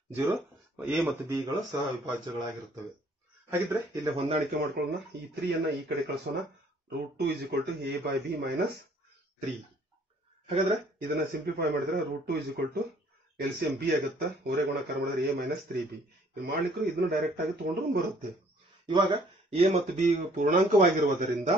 zero A ಮತ್ತು ಬಿ ಗಳು ಸಹ ಅವಿಭಾಜ್ಯಗಳಾಗಿರುತ್ತವೆ. ಹಾಗಿದ್ರೆ ಇಲ್ಲಿ ಹೊಂದಾಣಿಕೆ ಮಾಡ್ಕೊಳ್ಳೋಣ. ಈ ತ್ರೀ ಅನ್ನ ಈ ಕಡೆ ಕಳಿಸೋಣ. Root two is equal to A by B minus three ಹಾಗಾದ್ರೆ ಇದನ್ನ ಸಿಂಪ್ಲಿಫೈ ಮಾಡಿದ್ರೆ root two is to L C M B ಆಗುತ್ತೆ? ಗುಣಕಾರ ಮಾಡಿದ್ರೆ ಎ ಮೈನಸ್ ತ್ರೀ ಬಿ ಮಾಡ್ಲಿಕ್ಕೂ ಇದನ್ನ ಡೈರೆಕ್ಟ್ ಆಗಿ ತಗೊಂಡ್ರು ಬರುತ್ತೆ. ಇವಾಗ ಎ ಮತ್ತು ಬಿ ಪೂರ್ಣಾಂಕವಾಗಿರುವುದರಿಂದ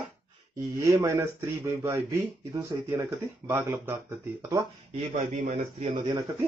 ಈ A minus three B by B ಇದು ಸಹಿತ ಏನಕತಿ ಭಾಗಲಬ್ಧ ಆಗ್ತತಿ. ಅಥವಾ A by B minus three ಅನ್ನೋದು ಏನಕತಿ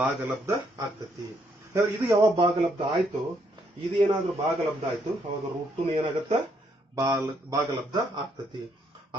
ಭಾಗಲಬ್ಧ ಆಗ್ತತಿ. ಇದು ಯಾವಾಗ ಭಾಗಲಬ್ಧ ಆಯ್ತು? ಇದು ಏನಾದ್ರೂ ಭಾಗಲಬ್ಧ ಆಯ್ತು, ಅವಾಗ ರೂಟ್ ಟು ಏನಾಗತ್ತ? ಭಾಗಲಬ್ಧ ಆಗ್ತತಿ.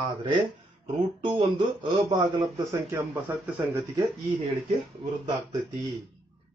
ಆದ್ರೆ ರೂಟ್ ಟು ಒಂದು ಅಭಾಗಲಬ್ಧ ಸಂಖ್ಯೆ ಎಂಬ ಸತ್ಯ ಸಂಗತಿಗೆ ಈ ಹೇಳಿಕೆ ವಿರುದ್ಧ ಆಗ್ತತಿ.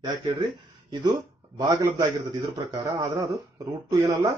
ಯಾಕೆ ಹೇಳ್ರಿ? ಇದು ಭಾಗಲಬ್ಧ ಆಗಿರ್ತತಿ ಇದ್ರ ಪ್ರಕಾರ, ಆದ್ರೆ ಅದು ರೂಟ್ ಟು ಏನಲ್ಲ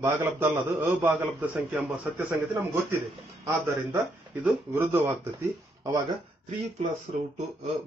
ಭಾಗಲಬ್ಧ ಅಲ್ಲ ಅದು? ಅಭಾಗಲಬ್ಧ ಸಂಖ್ಯೆ ಎಂಬ ಸತ್ಯ ಸಂಗತಿ ನಮ್ಗೆ ಗೊತ್ತಿದೆ. ಆದ್ದರಿಂದ ಇದು ವಿರುದ್ಧವಾಗ್ತತಿ. ಅವಾಗ ತ್ರೀ ಪ್ಲಸ್ ರೂಟ್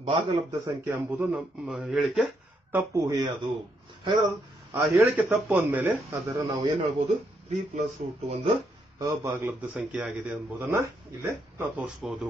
ಭಾಗಲಬ್ಧ ಸಂಖ್ಯೆ ಎಂಬುದು ನಮ್ಮ ಹೇಳಿಕೆ ತಪ್ಪು ಅದು ಹಾಗಾದ್ರೆ ಆ ಹೇಳಿಕೆ ತಪ್ಪು ಅಂದ್ಮೇಲೆ ಅದರ ನಾವು ಏನ್ ಹೇಳ್ಬೋದು? ತ್ರೀ ಪ್ಲಸ್ ರೂಟ್ ಒಂದು ಅಭಾಗಲಬ್ಧ ಸಂಖ್ಯೆ ಆಗಿದೆ ಎಂಬುದನ್ನ ಇಲ್ಲೇ ನಾವು ತೋರಿಸಬಹುದು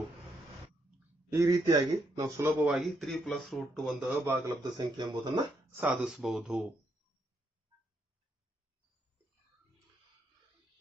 ಈ ರೀತಿಯಾಗಿ ನಾವು ಸುಲಭವಾಗಿ ತ್ರೀ ಪ್ಲಸ್ ರೂಟ್ ಒಂದು ಅಭಾಗಲಬ್ಧ ಸಂಖ್ಯೆ ಎಂಬುದನ್ನ ಸಾಧಿಸಬಹುದು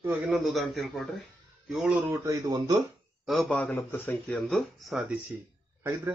ಇವಾಗ ಇನ್ನೊಂದು ಉದಾಹರಣೆ ತಿಳ್ಕೊಳ್ರಿ ಏಳು ರೂಟ್ ಐದು ಒಂದು ಅಭಾಗಲಬ್ಧ ಸಂಖ್ಯೆ ಎಂದು ಸಾಧಿಸಿ. ಹಾಗಿದ್ರೆ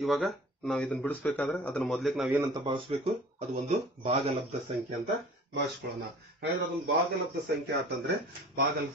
ಇವಾಗ ನಾವು ಇದನ್ನ ಬಿಡಿಸ್ಬೇಕಾದ್ರೆ ಅದನ್ನ ಮೊದ್ಲಿಗೆ ನಾವು ಏನಂತ ಭಾವಿಸ್ಬೇಕು? ಅದು ಒಂದು ಭಾಗಲಬ್ಧ ಸಂಖ್ಯೆ ಅಂತ ಭಾವಿಸ್ಕೊಳ್ಳೋಣ. ಹಾಗಾದ್ರೆ ಅದೊಂದು ಭಾಗಲಬ್ಧ ಸಂಖ್ಯೆ ಆತಂದ್ರೆ ಭಾಗಲ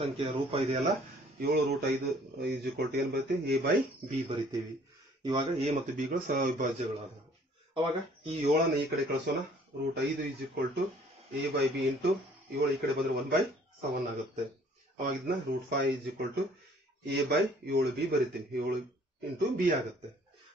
ಸಂಖ್ಯೆ ರೂಪ ಇದೆಯಲ್ಲ? ಏಳು ರೂಟ್ ಐದು ಟು ಏನ್ ಬರಿತೀವಿ ಎ ಬೈ ಬಿ ಬರಿತೀವಿ. ಇವಾಗ ಎ ಮತ್ತು ಬಿಗಳು ಸಹವಿಭಾಜ್ಯಗಳಾದವು ಅವಾಗ ಈ ಏಳನ್ನ ಈ ಕಡೆ ಕಳಿಸೋಣ. ರೂಟ್ ಐದು is equal to A by B into ಏಳು ಈ ಕಡೆ ಬಂದ್ರೆ ಒನ್ ಬೈ ಸೆವೆನ್ ಆಗುತ್ತೆ. ಅವಾಗ ಇದನ್ನ root five is equal to A by ಏಳು ಬಿ ಬರಿತೀವಿ ಏಳು ಇಂಟು ಬಿ ಆಗುತ್ತೆ.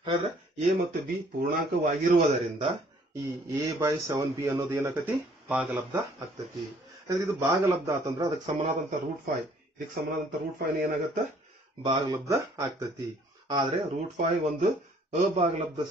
ಹಾಗಾದ್ರೆ ಎ ಮತ್ತು ಬಿ ಪೂರ್ಣಾಂಕವಾಗಿರುವುದರಿಂದ ಈ ಎ ಬೈ ಸೆವೆನ್ ಬಿ ಅನ್ನೋದು ಏನಾಗತಿ ಭಾಗಲಬ್ಧ ಆಗ್ತತಿ. ಹಾಗಾದ್ರೆ ಇದು ಭಾಗಲಬ್ಧ ಆತಂದ್ರೆ ಅದಕ್ಕೆ ಸಮನಾದಂತ ರೂಟ್ ಫೈವ್ ಇದಕ್ಕೆ ಸಮನಾದಂತ ರೂಟ್ ಫೈವ್ ಏನಾಗತ್ತ? ಭಾಗಲಬ್ಧ ಆಗ್ತತಿ. ಆದ್ರೆ ರೂಟ್ ಫೈವ್ ಒಂದು ಅಭಾಗಲಬ್ಧ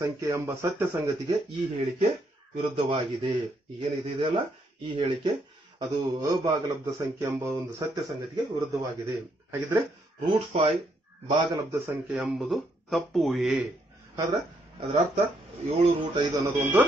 ಸಂಖ್ಯೆ ಎಂಬ ಸತ್ಯ ಸಂಗತಿಗೆ ಈ ಹೇಳಿಕೆ ವಿರುದ್ಧವಾಗಿದೆ. ಈಗೇನಿದೆ ಇದೆಯಲ್ಲ? ಈ ಹೇಳಿಕೆ ಅದು ಅಭಾಗಲಬ್ಧ ಸಂಖ್ಯೆ ಎಂಬ ಒಂದು ಸತ್ಯ ಸಂಗತಿಗೆ ವಿರುದ್ಧವಾಗಿದೆ. ಹಾಗಿದ್ರೆ ರೂಟ್ ಫೈವ್ ಭಾಗಲಬ್ಧ ಸಂಖ್ಯೆ ಎಂಬುದು ತಪ್ಪುವೇ ಆದ್ರೆ ಅದರ ಅರ್ಥ ಏಳು ರೂಟ್ ಐದು ಅನ್ನೋದು ಒಂದು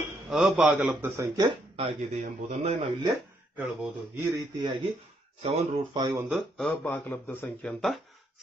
ಅಭಾಗಲಬ್ಧ ಸಂಖ್ಯೆ ಆಗಿದೆ ಎಂಬುದನ್ನ ನಾವಿಲ್ಲೇ ಹೇಳಬಹುದು ಈ ರೀತಿಯಾಗಿ ಸೆವೆನ್ ರೂಟ್ ಫೈವ್ ಒಂದು ಅಭಾಗಲಬ್ಧ ಸಂಖ್ಯೆ ಅಂತ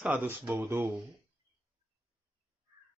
ಸಾಧಿಸಬಹುದು